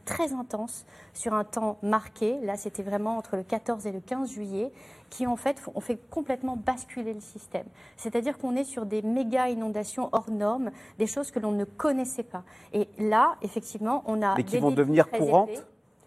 très intenses sur un temps marqué. Là, c'était vraiment entre le 14 et le 15 juillet qui en fait ont fait complètement basculer le système. C'est-à-dire qu'on est sur des méga inondations hors normes, des choses que l'on ne connaissait pas. Et là, effectivement, on a Mais qui vont devenir courantes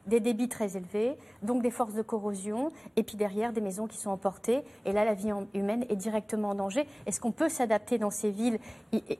des débits très élevés, donc des forces de corrosion, et puis derrière des maisons qui sont emportées. Et là, la vie humaine est directement en danger. Est-ce qu'on peut s'adapter dans ces villes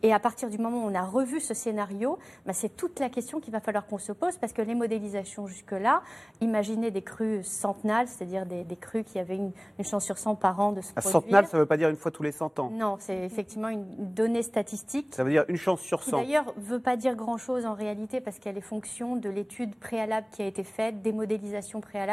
Et à partir du moment où on a revu ce scénario, bah, c'est toute la question qu'il va falloir qu'on se pose, parce que les modélisations jusque-là, imaginez des crues centenales, c'est-à-dire des, crues qui avaient une, chance sur 100 par an de se produire. Centenale, ça ne veut pas dire une fois tous les 100 ans. Non, c'est effectivement une donnée statistique. Ça veut dire une chance sur 100. D'ailleurs, ne veut pas dire grand-chose en réalité, parce qu'elle est fonction de l'étude préalable qui a été faite, des modélisations préalables.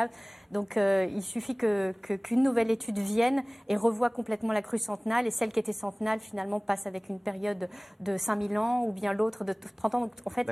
Donc euh, il suffit qu'une que, nouvelle étude vienne et revoie complètement la crue centenale, et celle qui était centenale finalement passe avec une période de 5000 ans, ou bien l'autre de 30 ans. Donc en fait,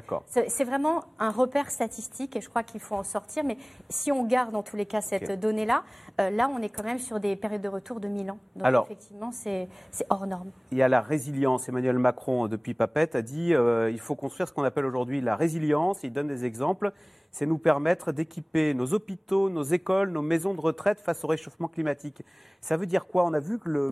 c'est vraiment un repère statistique, et je crois qu'il faut en sortir. Mais si on garde en tous les cas cette donnée-là, euh, là on est quand même sur des périodes de retour de 1000 ans. Donc Alors, effectivement, c'est hors norme. Il y a la résilience. Emmanuel Macron, depuis Papette, a dit euh, il faut construire ce qu'on appelle aujourd'hui la résilience. Il donne des exemples c'est nous permettre d'équiper nos hôpitaux, nos écoles, nos maisons de retraite face au réchauffement climatique. Ça veut dire quoi? On a vu que le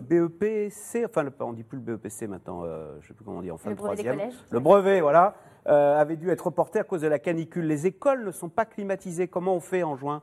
BEPC, enfin on dit plus le BEPC maintenant, euh, je ne sais plus comment on dit, enfin le, le troisième, le brevet, voilà, euh, avait dû être reporté à cause de la canicule. Les écoles ne sont pas climatisées. Comment on fait en juin?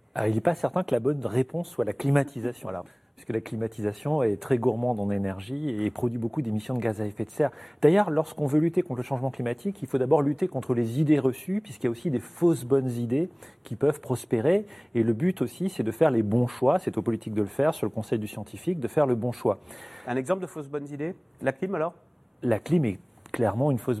Ah, Il n'est pas certain que la bonne réponse soit la climatisation. Voilà puisque la climatisation est très gourmande en énergie et produit beaucoup d'émissions de gaz à effet de serre. D'ailleurs, lorsqu'on veut lutter contre le changement climatique, il faut d'abord lutter contre les idées reçues, puisqu'il y a aussi des fausses bonnes idées qui peuvent prospérer. Et le but aussi, c'est de faire les bons choix. C'est aux politiques de le faire, sur le conseil du scientifique, de faire le bon choix. Un exemple de fausses bonnes idées? La clim alors? La clim est clairement une fausse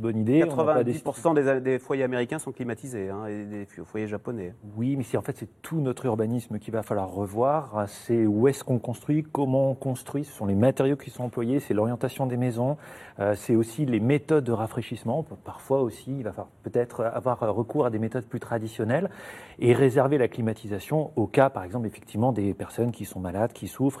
bonne idée. 90% des, des, foyers américains sont climatisés hein, et des foyers japonais. Oui, mais c'est en fait c'est tout notre urbanisme qu'il va falloir revoir. C'est où est-ce qu'on construit, comment on construit, ce sont les matériaux qui sont employés, c'est l'orientation des maisons, euh, c'est aussi les méthodes de rafraîchissement. Parfois aussi, il va falloir peut-être avoir recours à des méthodes plus traditionnelles et réserver la climatisation au cas, par exemple, effectivement, des personnes qui sont malades, qui souffrent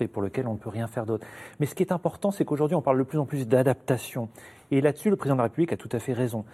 et pour lesquelles on ne peut rien faire d'autre. Mais ce qui est important, c'est qu'aujourd'hui, on parle de plus en plus d'adaptation. Et là-dessus, le président de la République a tout à fait raison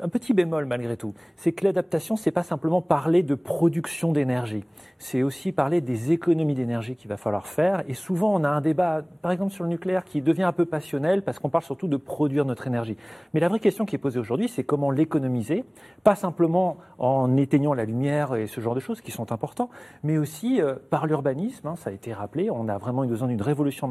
un petit bémol malgré tout, c'est que l'adaptation, c'est pas simplement parler de production d'énergie, c'est aussi parler des économies d'énergie qu'il va falloir faire. Et souvent, on a un débat, par exemple sur le nucléaire, qui devient un peu passionnel parce qu'on parle surtout de produire notre énergie. Mais la vraie question qui est posée aujourd'hui, c'est comment l'économiser, pas simplement en éteignant la lumière et ce genre de choses qui sont importants, mais aussi euh, par l'urbanisme. Hein, ça a été rappelé, on a vraiment eu besoin d'une révolution en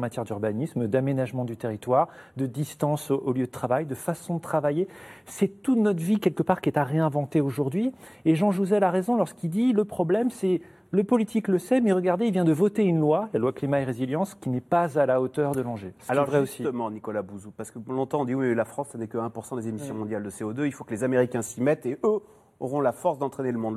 matière d'urbanisme, d'aménagement du territoire, de distance au lieu de travail, de façon de travailler. C'est toute notre vie quelque part qui est à réinventer aujourd'hui. Et Jean Jouzel a raison lorsqu'il dit le problème c'est le politique le sait, mais regardez, il vient de voter une loi, la loi climat et résilience, qui n'est pas à la hauteur de l'enjeu. Alors vrai justement, Nicolas Bouzou, parce que longtemps on dit oui, la France, ce n'est que 1% des émissions mondiales de CO2, il faut que les Américains s'y mettent et eux auront la force d'entraîner le monde.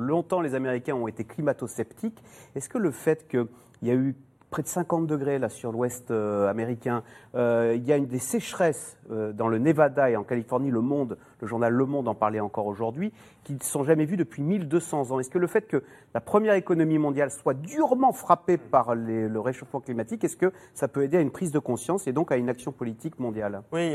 Longtemps, les Américains ont été climato-sceptiques. Est-ce que le fait qu'il y a eu près de 50 degrés là sur l'ouest euh, américain. Euh, il y a une des sécheresses euh, dans le Nevada et en Californie. Le Monde, le journal Le Monde en parlait encore aujourd'hui, qui ne sont jamais vues depuis 1200 ans. Est-ce que le fait que la première économie mondiale soit durement frappée par le réchauffement climatique, est-ce que ça peut aider à une prise de conscience et donc à une action politique mondiale? Oui,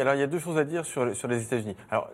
alors il y a deux choses à dire sur, les États-Unis. Alors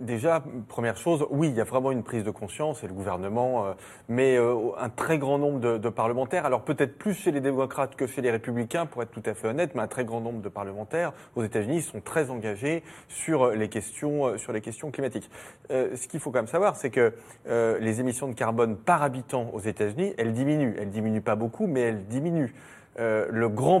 déjà, première chose, oui, il y a vraiment une prise de conscience et le gouvernement, mais un très grand nombre de, de parlementaires, alors peut-être plus chez les démocrates que chez les républicains, pour être tout à fait honnête, mais un très grand nombre de parlementaires aux États-Unis sont très engagés sur les questions, euh, sur les questions climatiques. Euh, ce qu'il faut quand même savoir, c'est que euh, les émissions de carbone par habitant aux États-Unis, elles diminuent. Elles diminuent pas beaucoup, mais elles diminuent. Euh, le grand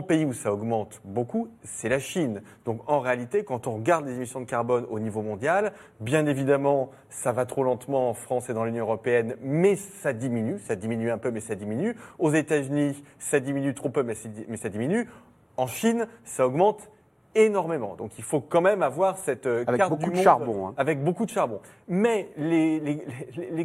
pays où ça augmente beaucoup, c'est la Chine. Donc en réalité, quand on regarde les émissions de carbone au niveau mondial, bien évidemment, ça va trop lentement en France et dans l'Union européenne, mais ça diminue, ça diminue un peu, mais ça diminue. Aux États-Unis, ça diminue trop peu, mais, ça diminue. En Chine, ça augmente énormément. Donc il faut quand même avoir cette euh, avec carte beaucoup du de charbon, hein. avec beaucoup de charbon. Mais les, les, les,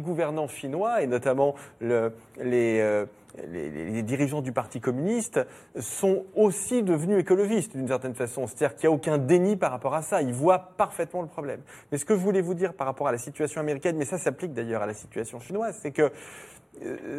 gouvernants chinois et notamment le, les euh, les, dirigeants du Parti communiste sont aussi devenus écologistes d'une certaine façon. C'est-à-dire qu'il n'y a aucun déni par rapport à ça. Ils voient parfaitement le problème. Mais ce que je voulais vous dire par rapport à la situation américaine, mais ça s'applique d'ailleurs à la situation chinoise, c'est que euh,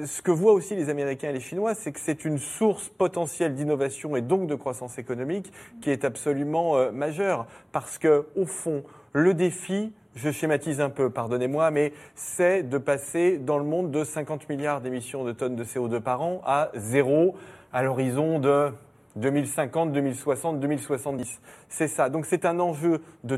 ce que voient aussi les Américains et les Chinois, c'est que c'est une source potentielle d'innovation et donc de croissance économique qui est absolument euh, majeure. Parce que, au fond, le défi, je schématise un peu, pardonnez-moi, mais c'est de passer dans le monde de 50 milliards d'émissions de tonnes de CO2 par an à zéro à l'horizon de 2050, 2060, 2070. C'est ça. Donc c'est un enjeu de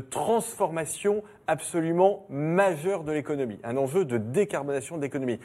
transformation absolument majeur de l'économie, un enjeu de décarbonation de l'économie.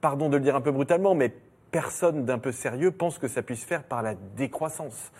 Pardon de le dire un peu brutalement, mais personne d'un peu sérieux pense que ça puisse faire par la décroissance.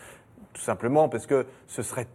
Tout simplement parce que ce serait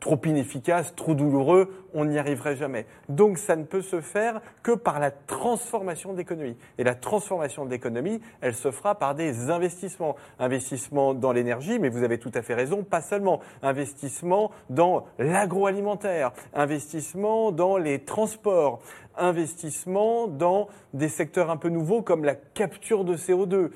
trop inefficace, trop douloureux, on n'y arriverait jamais. Donc ça ne peut se faire que par la transformation d'économie. Et la transformation d'économie, elle se fera par des investissements. Investissements dans l'énergie, mais vous avez tout à fait raison, pas seulement. Investissement dans l'agroalimentaire, investissement dans les transports, investissement dans des secteurs un peu nouveaux comme la capture de CO2.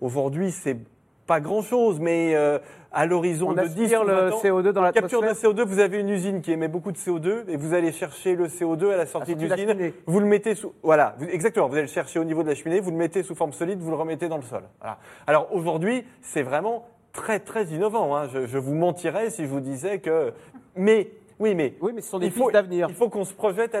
Aujourd'hui, c'est pas grand-chose, mais euh, à l'horizon de 10 le CO2 dans capture de CO2, vous avez une usine qui émet beaucoup de CO2 et vous allez chercher le CO2 à la sortie de l'usine. Vous le mettez sous, voilà, exactement. Vous allez le chercher au niveau de la cheminée, vous le mettez sous forme solide, vous le remettez dans le sol. Voilà. Alors aujourd'hui, c'est vraiment très très innovant. Hein. Je, je, vous mentirais si je vous disais que, mais oui, mais oui, mais ce sont des pistes d'avenir. Il faut qu'on se projette à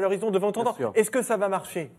l'horizon de 20 ans. Est-ce que ça va marcher?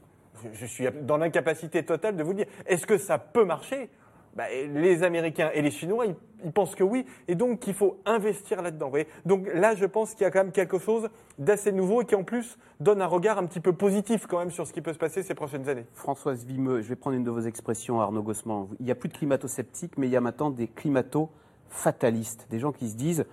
Je suis dans l'incapacité totale de vous le dire. Est-ce que ça peut marcher? Bah, les Américains et les Chinois, ils, pensent que oui, et donc qu'il faut investir là-dedans. Donc là, je pense qu'il y a quand même quelque chose d'assez nouveau et qui en plus donne un regard un petit peu positif quand même sur ce qui peut se passer ces prochaines années. Françoise Vimeux, je vais prendre une de vos expressions, Arnaud Gossman. Il n'y a plus de climato-sceptiques, mais il y a maintenant des climato-fatalistes, des gens qui se disent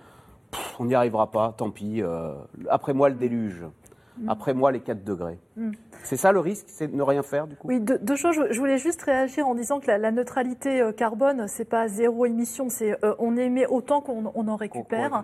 on n'y arrivera pas, tant pis, euh, après moi le déluge. Mm. Après moi, les 4 degrés. Mm. C'est ça le risque, c'est de ne rien faire du coup? Oui, deux, choses. Je voulais juste réagir en disant que la, neutralité euh, carbone, c'est pas zéro émission, c'est euh, on émet autant qu'on en récupère.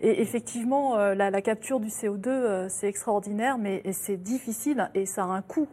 Et effectivement, euh, la, capture du CO2, c'est extraordinaire, mais c'est difficile et ça a un coût.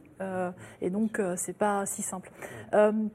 et donc, c'est pas si simple.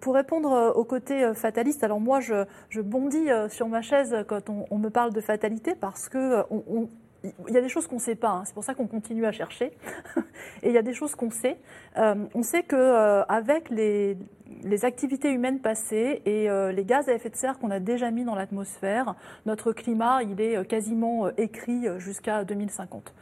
pour répondre au côté fataliste, alors moi, je, je bondis sur ma chaise quand on, on, me parle de fatalité parce que on, il y a des choses qu'on ne sait pas, hein. c'est pour ça qu'on continue à chercher. Et il y a des choses qu'on sait. Euh, on sait qu'avec euh, les, les, activités humaines passées et euh, les gaz à effet de serre qu'on a déjà mis dans l'atmosphère, notre climat, il est quasiment écrit jusqu'à 2050.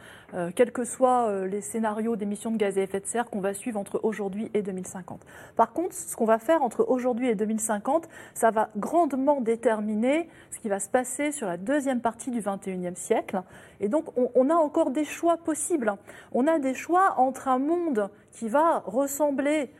quels que soient les scénarios d'émissions de gaz à effet de serre qu'on va suivre entre aujourd'hui et 2050. Par contre, ce qu'on va faire entre aujourd'hui et 2050, ça va grandement déterminer ce qui va se passer sur la deuxième partie du 21e siècle. Et donc, on, a encore des choix possibles. On a des choix entre un monde qui va ressembler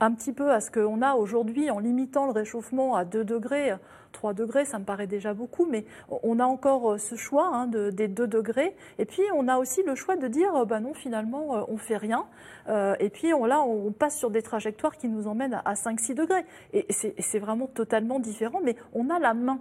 un petit peu à ce qu'on a aujourd'hui en limitant le réchauffement à 2 degrés. 3 degrés, ça me paraît déjà beaucoup, mais on a encore euh, ce choix hein, des 2 degrés. Et puis, on a aussi le choix de dire, bah non, finalement, euh, on fait rien. Euh, et puis, là, on passe sur des trajectoires qui nous emmènent à 5-6 degrés. Et c'est vraiment totalement différent, mais on a la main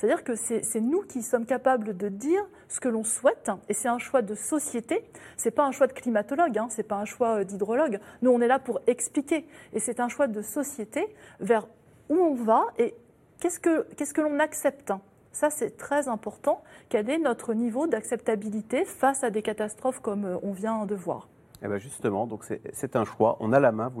c'est-à-dire que c'est nous qui sommes capables de dire ce que l'on souhaite, et c'est un choix de société. C'est pas un choix de climatologue, hein, c'est pas un choix euh, d'hydrologue. Nous, on est là pour expliquer, et c'est un choix de société vers où on va et qu'est-ce que qu'est-ce que l'on accepte. Ça, c'est très important. Quel est notre niveau d'acceptabilité face à des catastrophes comme euh, on vient de voir? Eh bien justement, donc c'est un choix. On a la main, vous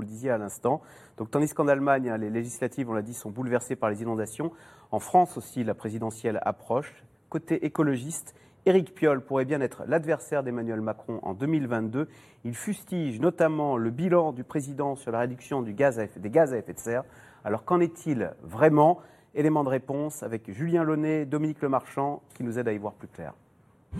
le disiez à l'instant. Donc tandis qu'en Allemagne, hein, les législatives, on l'a dit, sont bouleversées par les inondations. En France aussi, la présidentielle approche. Côté écologiste, Éric Piolle pourrait bien être l'adversaire d'Emmanuel Macron en 2022. Il fustige notamment le bilan du président sur la réduction des gaz à effet de serre. Alors qu'en est-il vraiment? Élément de réponse avec Julien Launay, Dominique Lemarchand, qui nous aident à y voir plus clair.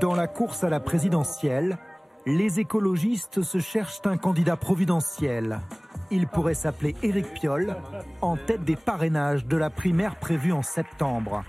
Dans la course à la présidentielle, les écologistes se cherchent un candidat providentiel. Il pourrait s'appeler Éric Piolle, en tête des parrainages de la primaire prévue en septembre.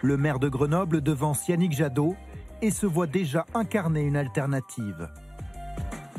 Le maire de Grenoble devance Yannick Jadot et se voit déjà incarner une alternative.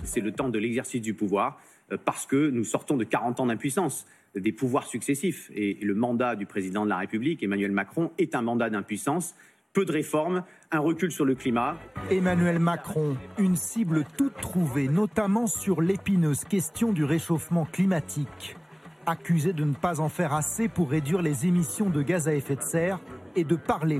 C'est le temps de l'exercice du pouvoir euh, parce que nous sortons de 40 ans d'impuissance des pouvoirs successifs. Et le mandat du président de la République, Emmanuel Macron, est un mandat d'impuissance peu de réformes, un recul sur le climat. Emmanuel Macron, une cible toute trouvée, notamment sur l'épineuse question du réchauffement climatique. Accusé de ne pas en faire assez pour réduire les émissions de gaz à effet de serre et de parler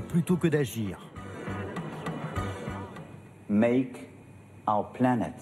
plutôt que d'agir. Make our planet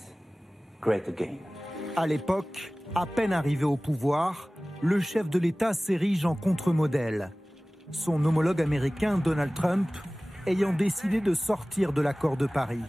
great again. À l'époque, à peine arrivé au pouvoir, le chef de l'État s'érige en contre-modèle. Son homologue américain, Donald Trump, ayant décidé de sortir de l'accord de Paris.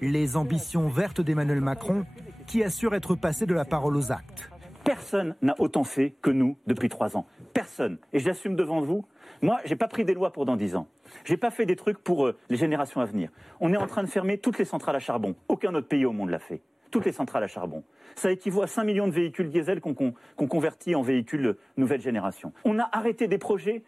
Les ambitions vertes d'Emmanuel Macron, qui assure être passé de la parole aux actes. Personne n'a autant fait que nous depuis trois ans. Personne. Et j'assume devant vous, moi, j'ai pas pris des lois pour dans dix ans. J'ai pas fait des trucs pour euh, les générations à venir. On est en train de fermer toutes les centrales à charbon. Aucun autre pays au monde l'a fait. toutes les centrales à charbon. Ça équivaut à 5 millions de véhicules diesel qu'on convertit en véhicules nouvelle génération. On a arrêté des projets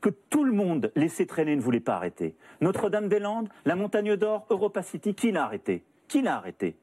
que tout le monde laissait traîner ne voulait pas arrêter. Notre-Dame-des-Landes, la Montagne d'Or, Europa City, qui l'a arrêté? Qui l'a arrêté?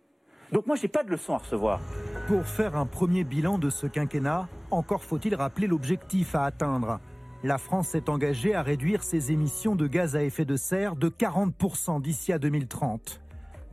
Donc moi, je n'ai pas de leçon à recevoir. Pour faire un premier bilan de ce quinquennat, encore faut-il rappeler l'objectif à atteindre. La France s'est engagée à réduire ses émissions de gaz à effet de serre de 40% d'ici à 2030.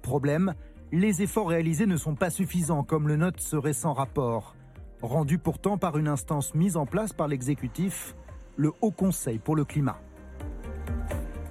Problème, les efforts réalisés ne sont pas suffisants, comme le note ce récent rapport. Rendu pourtant par une instance mise en place par l'exécutif, le Haut Conseil pour le climat.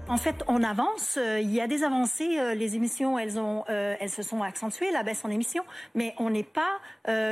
En fait, on avance. Euh, il y a des avancées. Euh, les émissions, elles, ont, euh, elles se sont accentuées, la baisse en émissions, mais on n'est pas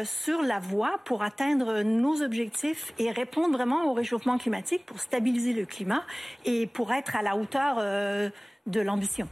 sur la voie pour atteindre nos objectifs et répondre vraiment au réchauffement climatique pour stabiliser le climat et pour être à la hauteur de l'ambition.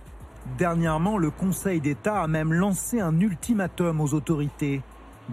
Dernièrement, le Conseil d'État a même lancé un ultimatum aux autorités.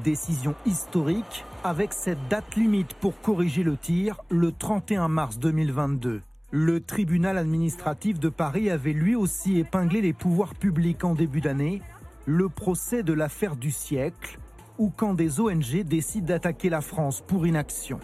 Décision historique avec cette date limite pour corriger le tir, le 31 mars 2022. Le tribunal administratif de Paris avait lui aussi épinglé les pouvoirs publics en début d'année, le procès de l'affaire du siècle, ou quand des ONG décident d'attaquer la France pour inaction.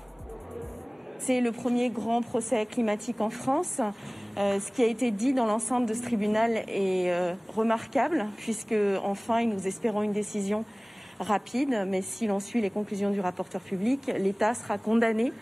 C'est le premier grand procès climatique en France. Euh, ce qui a été dit dans l'enceinte de ce tribunal est euh, remarquable, puisque enfin nous espérons une décision rapide, mais si l'on suit les conclusions du rapporteur public, l'État sera condamné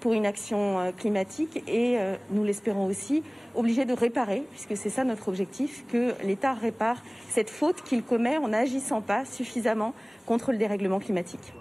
pour une action euh, climatique et, euh, nous l'espérons aussi, obligé de réparer, puisque c'est ça notre objectif, que l'État répare cette faute qu'il commet en n'agissant pas suffisamment contre le dérèglement climatique.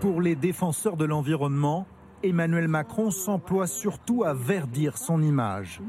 Pour les défenseurs de l'environnement, Emmanuel Macron s'emploie surtout à verdir son image.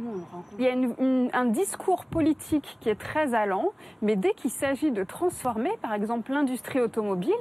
Il y a un discours politique qui est très allant, mais dès qu'il s'agit de transformer, par exemple, l'industrie automobile,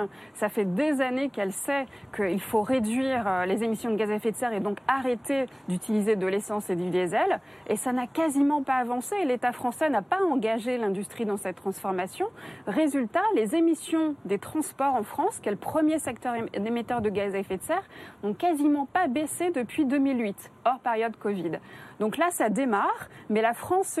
ça fait des années qu'elle sait qu'il faut réduire euh, les émissions de gaz à effet de serre et donc arrêter d'utiliser de l'essence et du diesel, et ça n'a quasiment pas avancé. L'État français n'a pas engagé l'industrie dans cette transformation. Résultat, les émissions des transports en France, qui est le premier secteur émetteur de gaz à effet de serre, ont quasiment pas baissé depuis 2008, hors période Covid. Donc là, ça démarre, mais la France se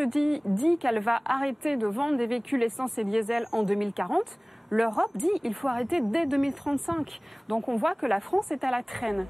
dit, qu'elle va arrêter de vendre des véhicules essence et diesel en 2040. L'Europe dit il faut arrêter dès 2035. Donc on voit que la France est à la traîne.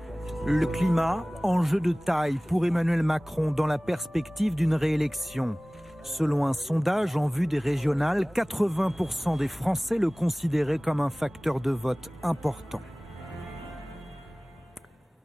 Le climat, enjeu de taille pour Emmanuel Macron dans la perspective d'une réélection. Selon un sondage en vue des régionales, 80% des Français le considéraient comme un facteur de vote important.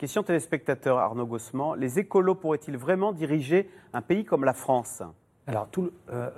Question téléspectateur Arnaud Gossement. Les écolos pourraient-ils vraiment diriger un pays comme la France? Alors, tout, euh,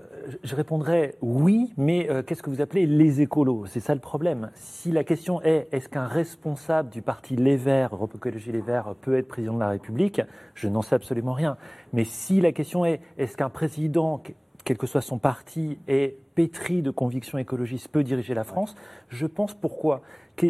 je répondrais oui, mais euh, qu'est-ce que vous appelez les écolos? C'est ça le problème. Si la question est est-ce qu'un responsable du parti Les Verts, Europe Écologie Les Verts, peut être président de la République? Je n'en sais absolument rien. Mais si la question est est-ce qu'un président quel que soit son parti, est pétri de convictions écologistes, peut diriger la France. Je pense pourquoi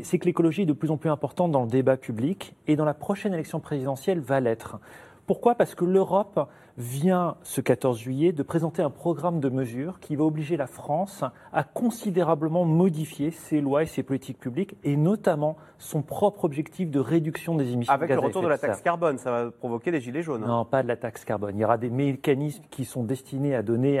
C'est que l'écologie est de plus en plus importante dans le débat public et dans la prochaine élection présidentielle va l'être. Pourquoi? Parce que l'Europe vient ce 14 juillet de présenter un programme de mesures qui va obliger la France à considérablement modifier ses lois et ses politiques publiques, et notamment son propre objectif de réduction des émissions Avec de gaz le retour de, la taxe carbone, ça va provoquer des gilets jaunes. Non, pas de la taxe carbone. Il y aura des mécanismes qui sont destinés à donner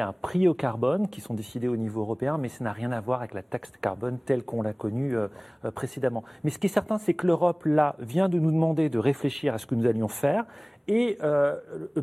un prix au carbone, qui sont décidés au niveau européen, mais ça n'a rien à voir avec la taxe carbone telle qu'on l'a connue euh, euh, précédemment. Mais ce qui est certain, c'est que l'Europe, là, vient de nous demander de réfléchir à ce que nous allions faire. Et euh,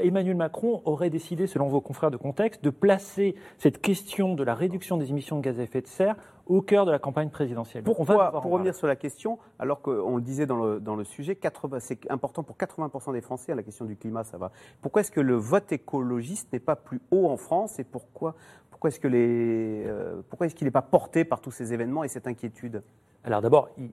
Emmanuel Macron aurait décidé, selon vos confrères de contexte, de placer cette question de la réduction des émissions de gaz à effet de serre au cœur de la campagne présidentielle. Pourquoi, pour revenir sur la question, alors qu'on le disait dans le, dans le sujet, c'est important pour 80% des Français, à la question du climat, ça va. Pourquoi est-ce que le vote écologiste n'est pas plus haut en France et pourquoi, pourquoi est-ce qu'il euh, est n'est pas porté par tous ces événements et cette inquiétude? Alors d'abord,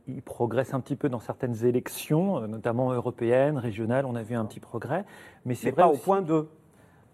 il, progresse un petit peu dans certaines élections, euh, notamment européennes, régionales, on a vu un petit progrès. Mais c'est pas au point 2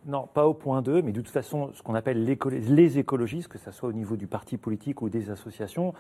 non, pas au point 2, mais de toute façon, ce qu'on appelle les écologistes, que ce soit au niveau du parti politique ou des associations,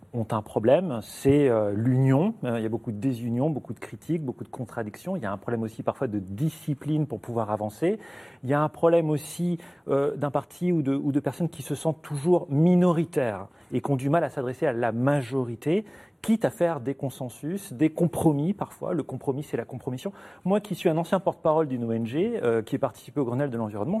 ont un problème, c'est euh, l'union. Euh, il y a beaucoup de désunion, beaucoup de critiques, beaucoup de contradictions. Il y a un problème aussi parfois de discipline pour pouvoir avancer. Il y a un problème aussi d'un parti ou de, personnes qui se sentent toujours minoritaires et qui ont du mal à s'adresser à la majorité quitte à faire des consensus, des compromis parfois. Le compromis, c'est la compromission. Moi qui suis un ancien porte-parole d'une ONG euh, qui est participé au Grenelle de l'environnement,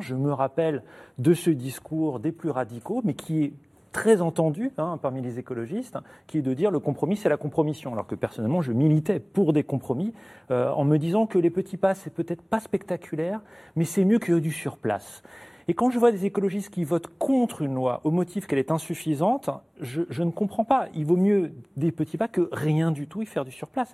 je me rappelle de ce discours des plus radicaux, mais qui est très entendu hein, parmi les écologistes, qui est de dire le compromis, c'est la compromission. Alors que personnellement, je militais pour des compromis euh, en me disant que les petits pas, c'est peut-être pas spectaculaire, mais c'est mieux que du surplace. Et quand je vois des écologistes qui votent contre une loi au motif qu'elle est insuffisante, je, ne comprends pas. Il vaut mieux des petits pas que rien du tout y faire du surplace.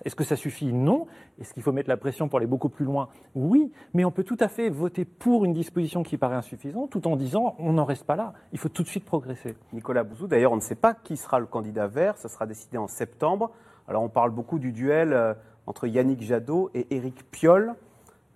Est-ce que ça suffit? Non. Est-ce qu'il faut mettre la pression pour aller beaucoup plus loin? Oui. Mais on peut tout à fait voter pour une disposition qui paraît insuffisante tout en disant on n'en reste pas là. Il faut tout de suite progresser. Nicolas Bouzou, d'ailleurs, on ne sait pas qui sera le candidat vert. Ça sera décidé en septembre. Alors on parle beaucoup du duel euh, entre Yannick Jadot et Éric Piolle.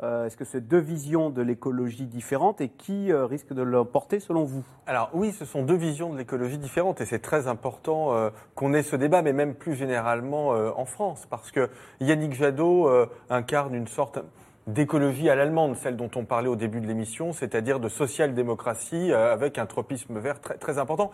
Euh, Est-ce que c'est deux visions de l'écologie différentes et qui euh, risque de l'emporter selon vous? Alors oui, ce sont deux visions de l'écologie différentes et c'est très important euh, qu'on ait ce débat, mais même plus généralement en France, parce que Yannick Jadot incarne une sorte d'écologie à l'allemande, celle dont on parlait au début de l'émission, c'est-à-dire de social-démocratie euh, avec un tropisme vert très, très important.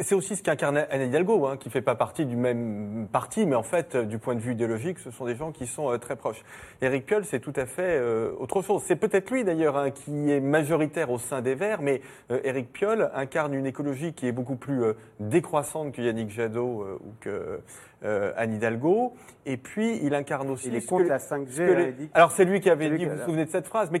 C'est aussi ce qu'incarne Anne Hidalgo, hein, qui fait pas partie du même parti, mais en fait, euh, du point de vue idéologique, ce sont des gens qui sont euh, très proches. Éric Piolle, c'est tout à fait euh, autre chose. C'est peut-être lui d'ailleurs hein, qui est majoritaire au sein des Verts, mais euh, Éric Piolle incarne une écologie qui est beaucoup plus euh, décroissante que Yannick Jadot ou que Anne Hidalgo. Et puis, il incarne aussi. Il est contre que- la 5G, ce que les- hein, dit. Alors, c'est lui qui avait Lui dit, vous vous souvenez de cette phrase, mais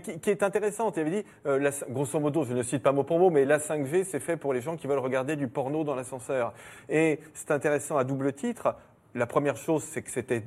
qui, qui est intéressante. Il avait dit, euh, la- grosso modo, je ne cite pas mot pour mot, mais la 5G, c'est fait pour les gens qui veulent regarder du porno dans l'ascenseur. Et c'est intéressant à double titre. La première chose, c'est que c'était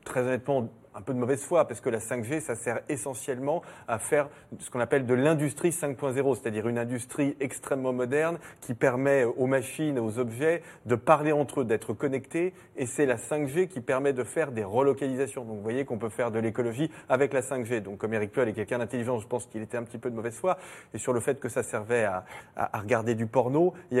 très honnêtement un peu de mauvaise foi, parce que la 5G, ça sert essentiellement à faire ce qu'on appelle de l'industrie 5.0, c'est-à-dire une industrie extrêmement moderne qui permet aux machines, aux objets de parler entre eux, d'être connectés, et c'est la 5G qui permet de faire des relocalisations. Donc vous voyez qu'on peut faire de l'écologie avec la 5G. Donc comme Eric Piolle est quelqu'un d'intelligent, je pense qu'il était un petit peu de mauvaise foi, et sur le fait que ça servait à, regarder du porno, il y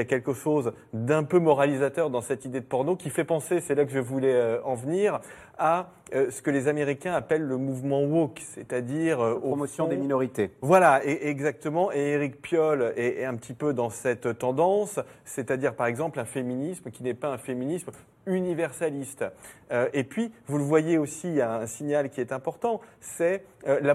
a quelque chose d'un peu moralisateur dans cette idée de porno qui fait penser, c'est là que je voulais euh, en venir, à euh, ce que les Américains appellent le mouvement woke, c'est-à-dire euh, Promotion fond- des minorités. Voilà, et, exactement. Et Éric Piolle est, est un petit peu dans cette tendance, c'est-à-dire par exemple un féminisme qui n'est pas un féminisme universaliste. Euh, et puis, vous le voyez aussi, il y a un signal qui est important, c'est euh, la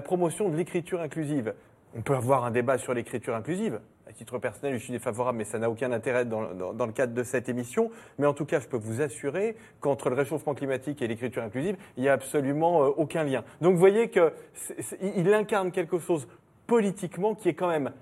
promotion de l'écriture inclusive. On peut avoir un débat sur l'écriture inclusive. À titre personnel, je suis défavorable, mais ça n'a aucun intérêt dans, dans- dans le cadre de cette émission. Mais en tout cas, je peux vous assurer qu'entre le réchauffement climatique et l'écriture inclusive, il n'y a absolument euh, aucun lien. Donc, vous voyez que c'est- c'est- il incarne quelque chose politiquement qui est quand même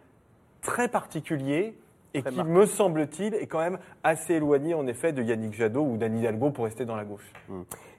très particulier et qui, me semble-t-il, est quand même assez éloigné, en effet, de Yannick Jadot ou d'Anne Hidalgo pour rester dans la gauche.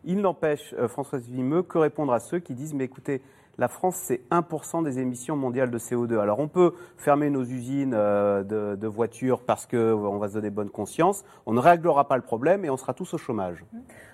Il n'empêche, euh, Françoise Vimeux, que répondre à ceux qui disent Mais écoutez, la France, c'est 1% des émissions mondiales de CO2. Alors, on peut fermer nos usines euh, de, voitures parce qu'on va se donner bonne conscience. On ne réglera pas le problème et on sera tous au chômage.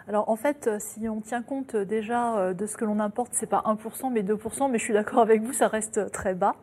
Alors en fait, euh, si on tient compte euh, déjà euh, de ce que l'on importe, c'est pas 1% mais 2%, mais je suis d'accord avec vous, ça reste euh, très bas.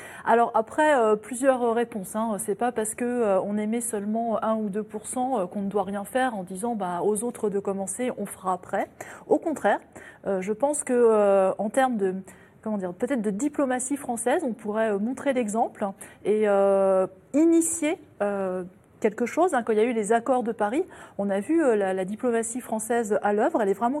Alors après, euh, plusieurs euh, réponses. Hein. C'est pas parce que euh, on émet seulement 1 ou 2% euh, qu'on ne doit rien faire en disant bah, aux autres de commencer, on fera après. Au contraire, euh, je pense que euh, en termes de comment dire, peut-être de diplomatie française, on pourrait euh, montrer l'exemple et euh, initier euh, quelque chose. hein. Quand il y a eu les accords de Paris, on a vu la, diplomatie française à l'œuvre. Elle est vraiment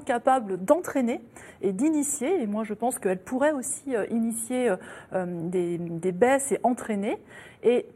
capable d'entraîner et d'initier. Et moi, je pense qu'elle pourrait aussi initier des baisses et entraîner. Et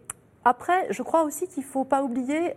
après, je crois aussi qu'il ne faut pas oublier.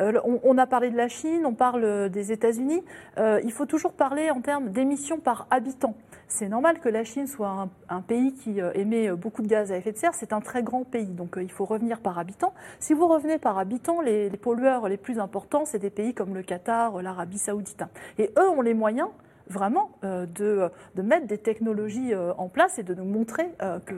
Euh, on, a parlé de la Chine, on parle euh, des États-Unis. Euh, il faut toujours parler en termes d'émissions par habitant. C'est normal que la Chine soit un, pays qui émet beaucoup de gaz à effet de serre. C'est un très grand pays, donc il faut revenir par habitant. Si vous revenez par habitant, les, les pollueurs les plus importants, c'est des pays comme le Qatar, l'Arabie saoudite. Et eux ont les moyens vraiment euh, de, mettre des technologies euh, en place et de nous montrer euh,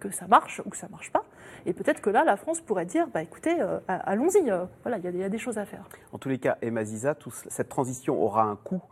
que, ça marche ou que ça marche pas. Et peut-être que là, la France pourrait dire, bah, écoutez, allons-y, voilà, il y, a des- choses à faire. En tous les cas, Emma Ziza, cette transition aura un coût.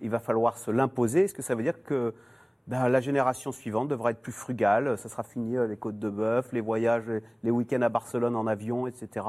Il va falloir se l'imposer. Est-ce que ça veut dire que ben, la génération suivante devra être plus frugale Ça sera fini les côtes de bœuf, les voyages, les- week-ends à Barcelone en avion, etc.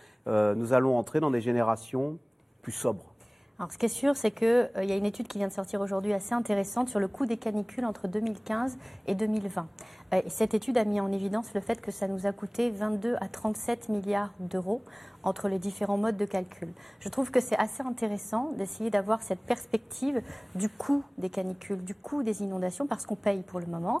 Nous allons entrer dans des générations plus sobres. Alors, ce qui est sûr, c'est qu'il y a une étude qui vient de sortir aujourd'hui assez intéressante sur le coût des canicules entre 2015 et 2020. Et cette étude a mis en évidence le fait que ça nous a coûté 22 à 37 milliards d'euros entre les différents modes de calcul. Je trouve que c'est assez intéressant d'essayer d'avoir cette perspective du coût des canicules, du coût des inondations, parce qu'on paye pour le moment.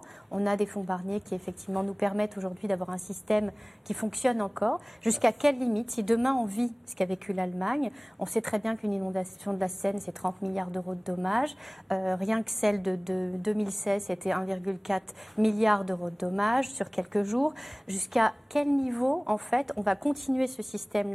On a des fonds Barnier qui effectivement nous permettent aujourd'hui d'avoir un système qui fonctionne encore. Jusqu'à quelle limite Si demain on vit ce qu'a vécu l'Allemagne, on sait très bien qu'une inondation de la Seine, c'est 30 milliards d'euros de dommages. Euh, rien que celle de, de 2016, c'était 1,4 milliard d'euros de dommages sur quelques jours. Jusqu'à quel niveau, en fait, on va continuer ce système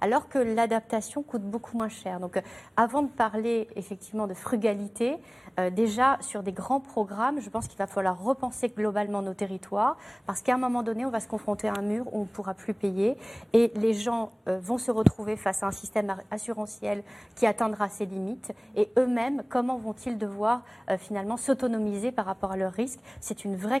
alors que l'adaptation coûte beaucoup moins cher. Donc, euh, avant de parler effectivement de frugalité, euh, déjà sur des grands programmes, je pense qu'il va falloir repenser globalement nos territoires, parce qu'à un moment donné, on va se confronter à un mur où on ne pourra plus payer, et les gens euh, vont se retrouver face à un système assurantiel qui atteindra ses limites, et eux-mêmes, comment vont-ils devoir finalement s'autonomiser par rapport à leurs risques? C'est une vraie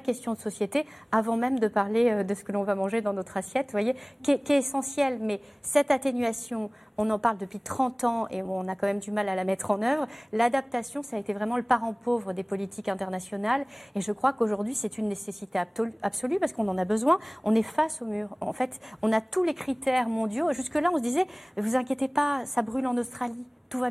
question de société, avant même de parler de ce que l'on va manger dans notre assiette, vous voyez, qui qui est essentiel, mais cette atténuation, on en parle depuis 30 ans et on a quand même du mal à la mettre en œuvre. L'adaptation, ça a été vraiment le parent pauvre des politiques internationales. Et je crois qu'aujourd'hui, c'est une nécessité absolue parce qu'on en a besoin. On est face au mur. En fait, on a tous les critères mondiaux. Jusque-là, on se disait, vous inquiétez pas, ça brûle en Australie tout va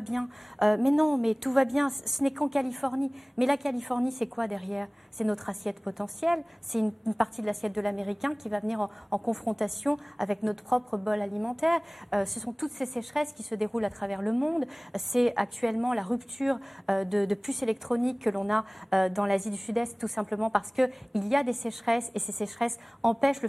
bien. Euh, mais non, mais tout va bien, ce n'est qu'en Californie. Mais la Californie, c'est quoi derrière? C'est notre assiette potentielle, c'est une, partie de l'assiette de l'américain qui va venir en, confrontation avec notre propre bol alimentaire. Euh, ce sont toutes ces sécheresses qui se déroulent à travers le monde. C'est actuellement la rupture euh, de, puces électroniques que l'on a dans l'Asie du Sud-Est, tout simplement parce qu'il y a des sécheresses et ces sécheresses empêchent le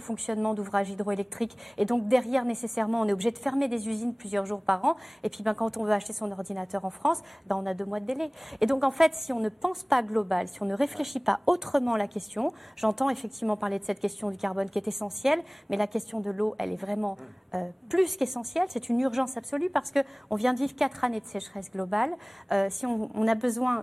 fonctionnement d'ouvrages hydroélectriques. Et donc derrière, nécessairement, on est obligé de fermer des usines plusieurs jours par an. Et puis ben, quand on veut acheter son ordinateur en France, ben on a deux mois de délai. Et donc en fait, si on ne pense pas global, si on ne réfléchit pas autrement la question, j'entends effectivement parler de cette question du carbone qui est essentielle, mais la question de l'eau, elle est vraiment euh, plus qu'essentielle. C'est une urgence absolue parce qu'on vient de vivre quatre années de sécheresse globale. Euh, si on, a besoin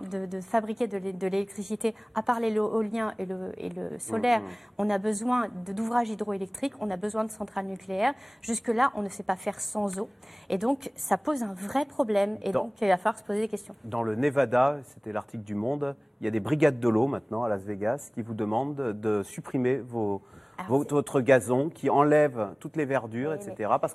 de, fabriquer de l'électricité, à part l'éolien et le, et le solaire, mmh, mmh. on a besoin d'ouvrages hydroélectriques, on a besoin de centrales nucléaires. Jusque-là, on ne sait pas faire sans eau. Et donc, ça pose un vrai problème et donc, il va falloir se poser des questions. Dans le Nevada, c'était l'article du Monde, il y a des brigades de l'eau maintenant à Las Vegas qui vous demandent de supprimer vos, votre gazon qui enlève toutes les verdures, etc., parce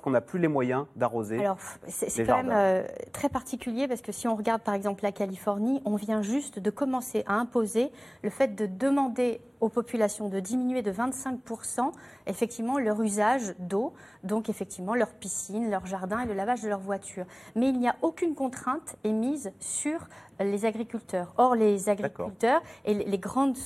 qu'on n'a plus les moyens d'arroser. Alors, c'est quand même euh, très particulier parce que si on regarde par exemple la Californie, on vient juste de commencer à imposer le fait de demander aux populations de diminuer de 25% effectivement leur usage d'eau, donc effectivement leur piscine, leur jardin et le lavage de leur voiture. Mais il n'y a aucune contrainte émise sur les agriculteurs. Or, les agriculteurs et les grandes,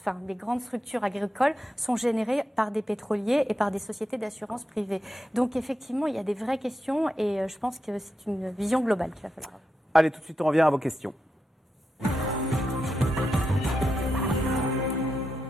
enfin, les grandes structures agricoles sont générées par des pétroliers et par des sociétés d'assurance privées. Donc, effectivement, il y a des vraies questions et euh, je pense que c'est une vision globale qu'il va falloir avoir. Allez, tout de suite, on revient à vos questions.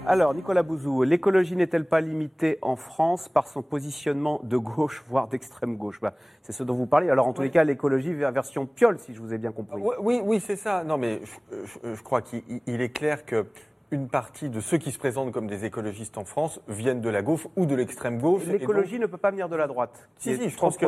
Alors, Nicolas Bouzou, l'écologie n'est-elle pas limitée en France par son positionnement de gauche, voire d'extrême gauche? Bah, C'est ce dont vous parlez. Alors, en tous les cas, l'écologie version piole, si je vous ai bien compris. Oui, oui, c'est ça. Non, mais je, crois qu'il est clair que une partie de ceux qui se présentent comme des écologistes en France viennent de la gauche ou de l'extrême gauche. L'écologie ne peut pas venir de la droite. Si, si, je pense que.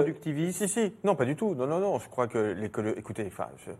Si, si. Non, pas du tout. Non, non, non. Je crois que l'écologie. Écoutez, enfin, je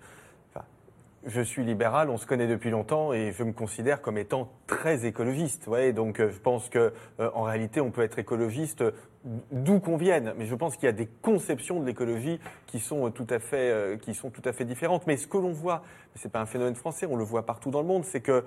je suis libéral, on se connaît depuis longtemps et je me considère comme étant très écologiste. Donc euh, je pense que euh, en réalité, on peut être écologiste d'où qu'on vienne, mais je pense qu'il y a des conceptions de l'écologie qui sont tout à fait euh, qui sont tout à fait différentes. Mais ce que l'on voit, c'est pas un phénomène français, on le voit partout dans le monde, c'est que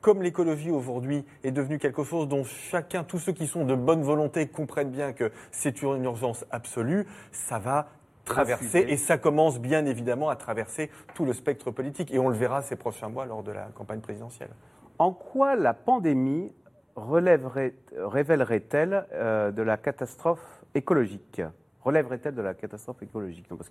comme l'écologie aujourd'hui est devenue quelque chose dont chacun, tous ceux qui sont de bonne volonté comprennent bien que c'est une urgence absolue, ça va traverser, et ça commence bien évidemment à traverser tout le spectre politique, et on le verra ces prochains mois lors de la campagne présidentielle. En quoi la pandémie révélerait-elle euh, de la catastrophe écologique? Relèverait-elle de la catastrophe écologique? Parce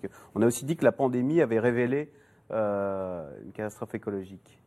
qu'on a aussi dit que la pandémie avait révélé euh, une catastrophe écologique.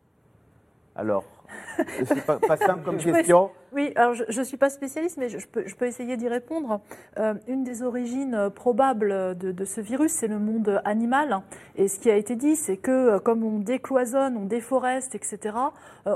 Alors, c'est pas, pas simple comme question. oui, alors je ne suis pas spécialiste, mais je, peux, je peux, essayer d'y répondre. Euh, une des origines euh, probables de, de ce virus, c'est le monde animal. Et ce qui a été dit, c'est que euh, comme on décloisonne, on déforeste, etc.,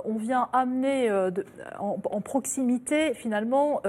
on vient amener de, en, en, proximité, finalement,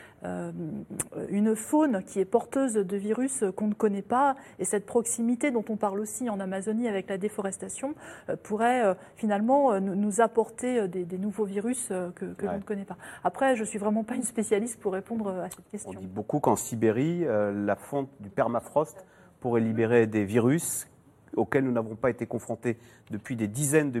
une faune qui est porteuse de virus qu'on ne connaît pas. Et cette proximité dont on parle aussi en Amazonie avec la déforestation pourrait finalement nous apporter des, nouveaux virus que, l'on ne connaît pas. Après, je ne suis vraiment pas une spécialiste pour répondre à cette question. On dit beaucoup qu'en Sibérie, la fonte du permafrost pourrait libérer des virus auxquels nous n'avons pas été confrontés depuis des dizaines de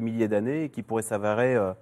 milliers d'années et qui pourraient s'avérer euh,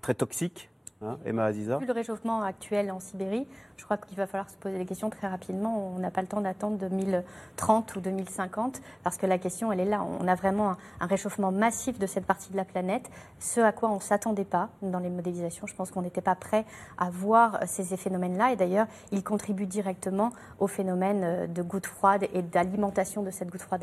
très toxiques. Hein, Emma Aziza Vu le réchauffement actuel en Sibérie, je crois qu'il va falloir se poser les questions très rapidement. On n'a pas le temps d'attendre 2030 ou 2050 parce que la question, elle est là. On a vraiment un, réchauffement massif de cette partie de la planète, ce à quoi on ne s'attendait pas dans les modélisations. Je pense qu'on n'était pas prêt à voir ces phénomènes-là. Et d'ailleurs, ils contribuent directement au phénomène euh, de goutte froide et d'alimentation de cette goutte froide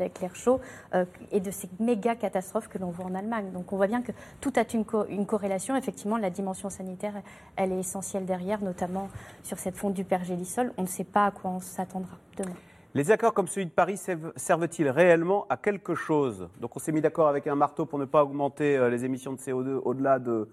avec l'air chaud euh, et de ces méga catastrophes que l'on voit en Allemagne. Donc on voit bien que tout a une, une corrélation. Effectivement, la dimension sanitaire, elle est essentielle derrière, notamment sur cette fonte du pergélisol. On ne sait pas à quoi on s'attendra demain. Les accords comme celui de Paris servent-ils réellement à quelque chose? Donc on s'est mis d'accord avec un marteau pour ne pas augmenter euh, les émissions de CO2 au-delà de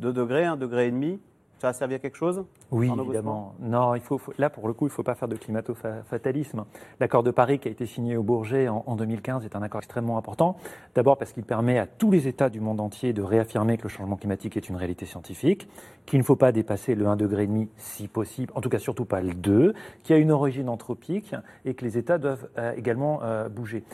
2 degrés, 1 degré et demi. Ça a servi à quelque chose Oui, évidemment. Non, il faut, là, pour le coup, il ne faut pas faire de climato-fatalisme. L'accord de Paris qui a été signé au Bourget en, 2015 est un accord extrêmement important. D'abord parce qu'il permet à tous les États du monde entier de réaffirmer que le changement climatique est une réalité scientifique, qu'il ne faut pas dépasser le 1,5 degré si possible, en tout cas surtout pas le 2, qu'il y a une origine anthropique et que les États doivent euh, également euh, bouger.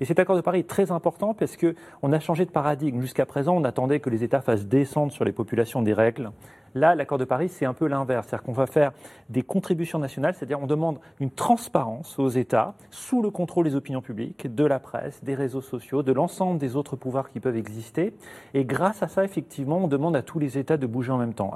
Et cet accord de Paris est très important parce qu'on a changé de paradigme. Jusqu'à présent, on attendait que les États fassent descendre sur les populations des règles Là, l'accord de Paris, c'est un peu l'inverse. C'est-à-dire qu'on va faire des contributions nationales, c'est-à-dire on demande une transparence aux États sous le contrôle des opinions publiques, de la presse, des réseaux sociaux, de l'ensemble des autres pouvoirs qui peuvent exister. Et grâce à ça, effectivement, on demande à tous les États de bouger en même temps.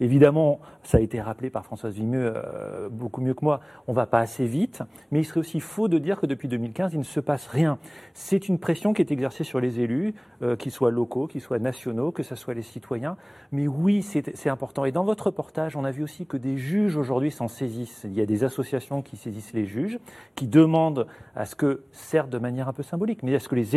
Évidemment, ça a été rappelé par Françoise Vimeux euh, beaucoup mieux que moi, on ne va pas assez vite, mais il serait aussi faux de dire que depuis 2015, il ne se passe rien. C'est une pression qui est exercée sur les élus, euh, qu'ils soient locaux, qu'ils soient nationaux, que ce soit les citoyens. Mais oui, c'est important. Et dans votre reportage, on a vu aussi que des juges aujourd'hui s'en saisissent. Il y a des associations qui saisissent les juges, qui demandent à ce que, certes de manière un peu symbolique, mais à ce que les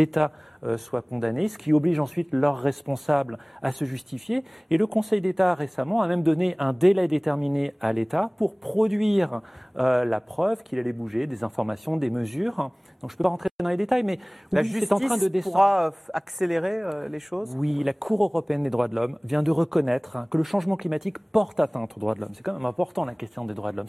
États euh, soient condamnés, ce qui oblige ensuite leurs responsables à se justifier. Et le Conseil d'État récemment a même donné un délai déterminé à l'État pour produire euh, la preuve qu'il allait bouger, des informations, des mesures. Donc je ne peux pas rentrer dans les détails, mais la justice est en train de descendre. pourra euh, accélérer euh, les choses? Oui, la Cour européenne des droits de l'homme vient de reconnaître que le changement climatique porte atteinte aux droits de l'homme. C'est quand même important la question des droits de l'homme.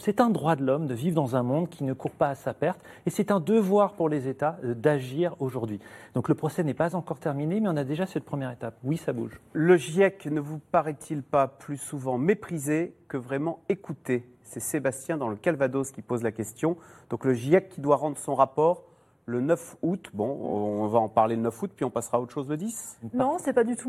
C'est un droit de l'homme de vivre dans un monde qui ne court pas à sa perte, et c'est un devoir pour les États d'agir aujourd'hui. Donc le procès n'est pas encore terminé, mais on a déjà cette première étape. Oui, ça bouge. Le GIEC ne vous paraît-il pas plus souvent méprisé que vraiment écouté? C'est Sébastien dans le Calvados qui pose la question. Donc le GIEC qui doit rendre son rapport le 9 août. Bon, on va en parler le 9 août, puis on passera à autre chose le 10 Non, c'est pas du tout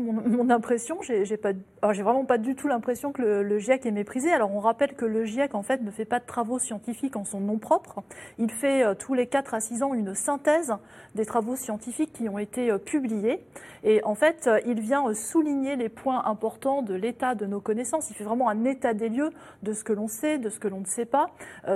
mon, impression. J'ai vraiment pas du tout l'impression que le, GIEC est méprisé. Alors, on rappelle que le GIEC, en fait, ne fait pas de travaux scientifiques en son nom propre. Il fait euh, tous les 4 à 6 ans une synthèse des travaux scientifiques qui ont été euh, publiés. Et en fait, euh, il vient souligner les points importants de l'état de nos connaissances. Il fait vraiment un état des lieux de ce que l'on sait, de ce que l'on ne sait pas,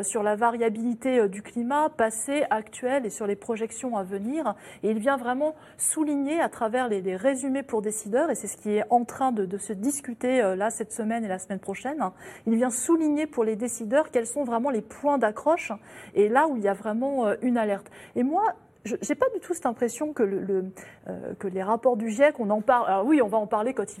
sur la variabilité du climat passé, actuel et sur les projections à venir. Et il vient vraiment souligner à travers les, résumés pour décideurs, et c'est ce qui est en train de, se discuter euh, là cette semaine et la semaine prochaine, il vient souligner pour les décideurs quels sont vraiment les points d'accroche et là où il y a vraiment euh, une alerte. Et moi, je n'ai pas du tout cette impression que, le, euh, que les rapports du GIEC, on en parle. Alors oui, on va en parler quand il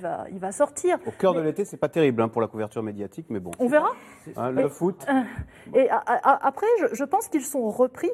va, il va sortir. Au cœur de l'été, c'est pas terrible hein, pour la couverture médiatique, mais bon. On verra. Hein, le foot. et après, je, je pense qu'ils sont repris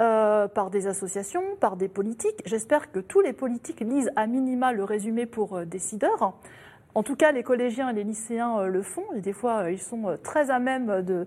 euh, par des associations, par des politiques. J'espère que tous les politiques lisent à minima le résumé pour euh, décideurs. En tout cas, les collégiens et les lycéens euh, le font, et des fois, ils sont très à même de,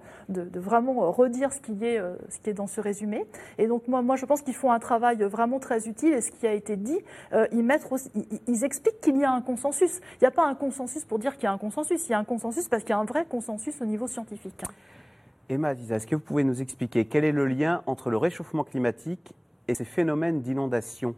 vraiment redire ce qui, est, dans ce résumé. Et donc, moi, je pense qu'ils font un travail vraiment très utile, et ce qui a été dit, ils, expliquent qu'il y a un consensus. Il n'y a pas un consensus pour dire qu'il y a un consensus, il y a un consensus parce qu'il y a un vrai consensus au niveau scientifique. Emma Aziza, est-ce que vous pouvez nous expliquer quel est le lien entre le réchauffement climatique et ces phénomènes d'inondation?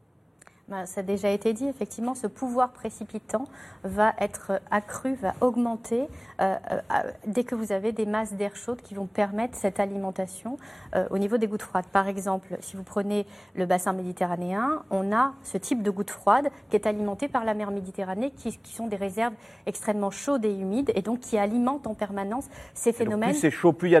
Ça a déjà été dit, effectivement, ce pouvoir précipitant va être accru, va augmenter euh, euh, dès que vous avez des masses d'air chaude qui vont permettre cette alimentation euh, au niveau des gouttes froides. Par exemple, si vous prenez le bassin méditerranéen, on a ce type de gouttes froides qui est alimenté par la mer Méditerranée, qui, sont des réserves extrêmement chaudes et humides, et donc qui alimentent en permanence ces phénomènes. plus c'est chaud, plus il y a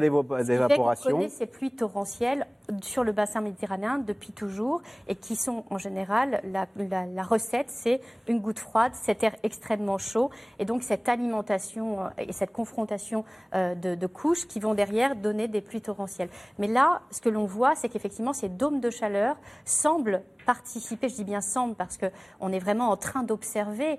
d'évaporation. Vous ces pluies torrentielles sur le bassin méditerranéen depuis toujours, et qui sont en général la la, recette, c'est une goutte froide, cet air extrêmement chaud, et donc cette alimentation euh, et cette confrontation euh, de, couches qui vont derrière donner des pluies torrentielles. Mais là, ce que l'on voit, c'est qu'effectivement, ces dômes de chaleur semblent participer, je dis bien semble parce qu'on est vraiment en train d'observer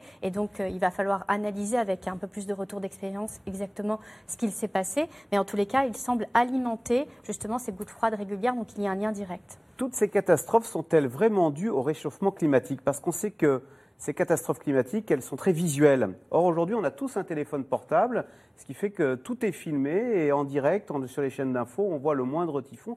et donc euh, il va falloir analyser avec un peu plus de retour d'expérience exactement ce qu'il s'est passé. Mais en tous les cas, il semble alimenter justement ces gouttes froides régulières, donc il y a un lien direct toutes ces catastrophes sont-elles vraiment dues au réchauffement climatique? Parce qu'on sait que ces catastrophes climatiques, elles sont très visuelles. Or, aujourd'hui, on a tous un téléphone portable, ce qui fait que tout est filmé et en direct, sur les chaînes d'infos, on voit le moindre typhon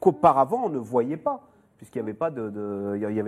qu'auparavant, on ne voyait pas, puisqu'il y avait, pas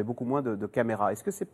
beaucoup moins de, de caméras. Est-ce que c'est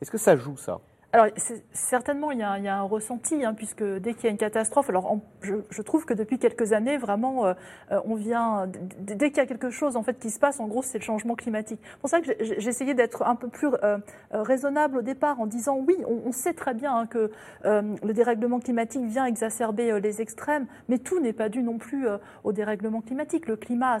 est-ce que ça joue ça? Alors, certainement, il y, a, un ressenti, hein, puisque dès qu'il y a une catastrophe, alors je, trouve que depuis quelques années, vraiment, euh, euh, on vient, dès qu'il y a quelque chose en fait qui se passe, en gros, c'est le changement climatique. C'est pour ça que j'ai essayé d'être un peu plus euh, raisonnable au départ, en disant oui, on, sait très bien hein, que le dérèglement climatique vient exacerber les extrêmes, mais tout n'est pas dû non plus au dérèglement climatique. Le climat a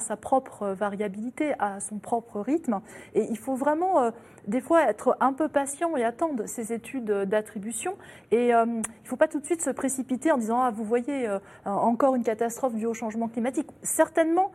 sa propre variabilité, a son propre rythme, et il faut vraiment des fois être un peu patient et attendre ces études d'attribution. Et euh, il ne faut pas tout de suite se précipiter en disant Ah, vous voyez, euh, encore une catastrophe due au changement climatique. Certainement,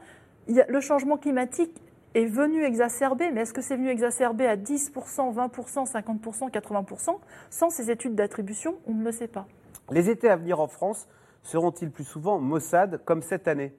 le changement climatique est venu exacerber, mais est-ce que c'est venu exacerber à 10%, 20%, 50%, 80% Sans ces études d'attribution, on ne le sait pas. Les étés à venir en France seront-ils plus souvent maussades comme cette année?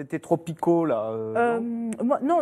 Étés tropicaux, là euh, euh, Non,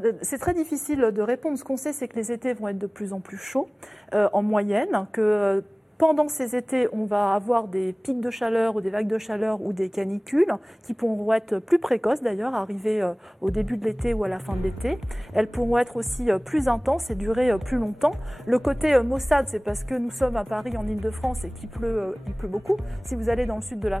c'est très difficile de répondre. Ce qu'on sait, c'est que les étés vont être de plus en plus chauds euh, en moyenne, que pendant ces étés, on va avoir des pics de chaleur ou des vagues de chaleur ou des canicules qui pourront être plus précoces d'ailleurs, arriver euh, au début de l'été ou à la fin de l'été. Elles pourront être aussi euh, plus intenses et durer euh, plus longtemps. Le côté maussade, c'est parce que nous sommes à Paris en Ile-de-France et qu'il pleut, pleut beaucoup. Si vous allez dans le sud de la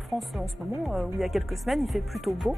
France en ce moment, où il y a quelques semaines, il fait plutôt beau.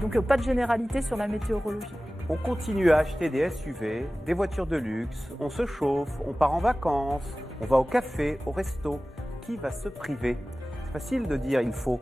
Donc pas de généralité sur la météorologie. On continue à acheter des SUV, des voitures de luxe, on se chauffe, on part en vacances, on va au café, au resto. Qui va se priver? C'est facile de dire il faut.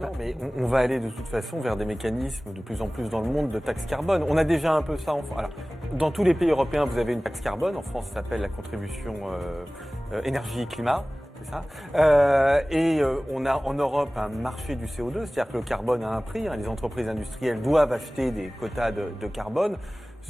Non, mais on, va aller de toute façon vers des mécanismes de plus en plus dans le monde de taxes carbone. On a déjà un peu ça en France. Alors, dans tous les pays européens, vous avez une taxe carbone. En France, ça s'appelle la contribution euh, euh, énergie-climat. C'est ça. Euh, et on a en Europe un marché du CO2, c'est-à-dire que le carbone a un prix. Hein. les entreprises industrielles doivent acheter des quotas de carbone.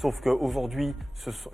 Sauf qu'aujourd'hui,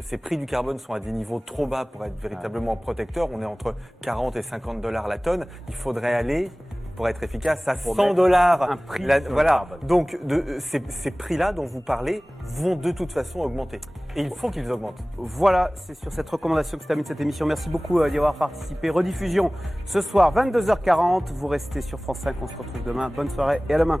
ces prix du carbone sont à des niveaux trop bas pour être véritablement protecteurs. On est entre 40 et 50 dollars la tonne. Il faudrait aller pour être efficace à 100 dollars. Un prix. voilà. Donc de, ces, prix-là dont vous parlez vont de toute façon augmenter. Et il faut qu'ils augmentent. Voilà, c'est sur cette recommandation que se termine cette émission. Merci beaucoup euh, d'y avoir participé. Rediffusion ce soir, 22h40. Vous restez sur France 5. On se retrouve demain. Bonne soirée et à demain.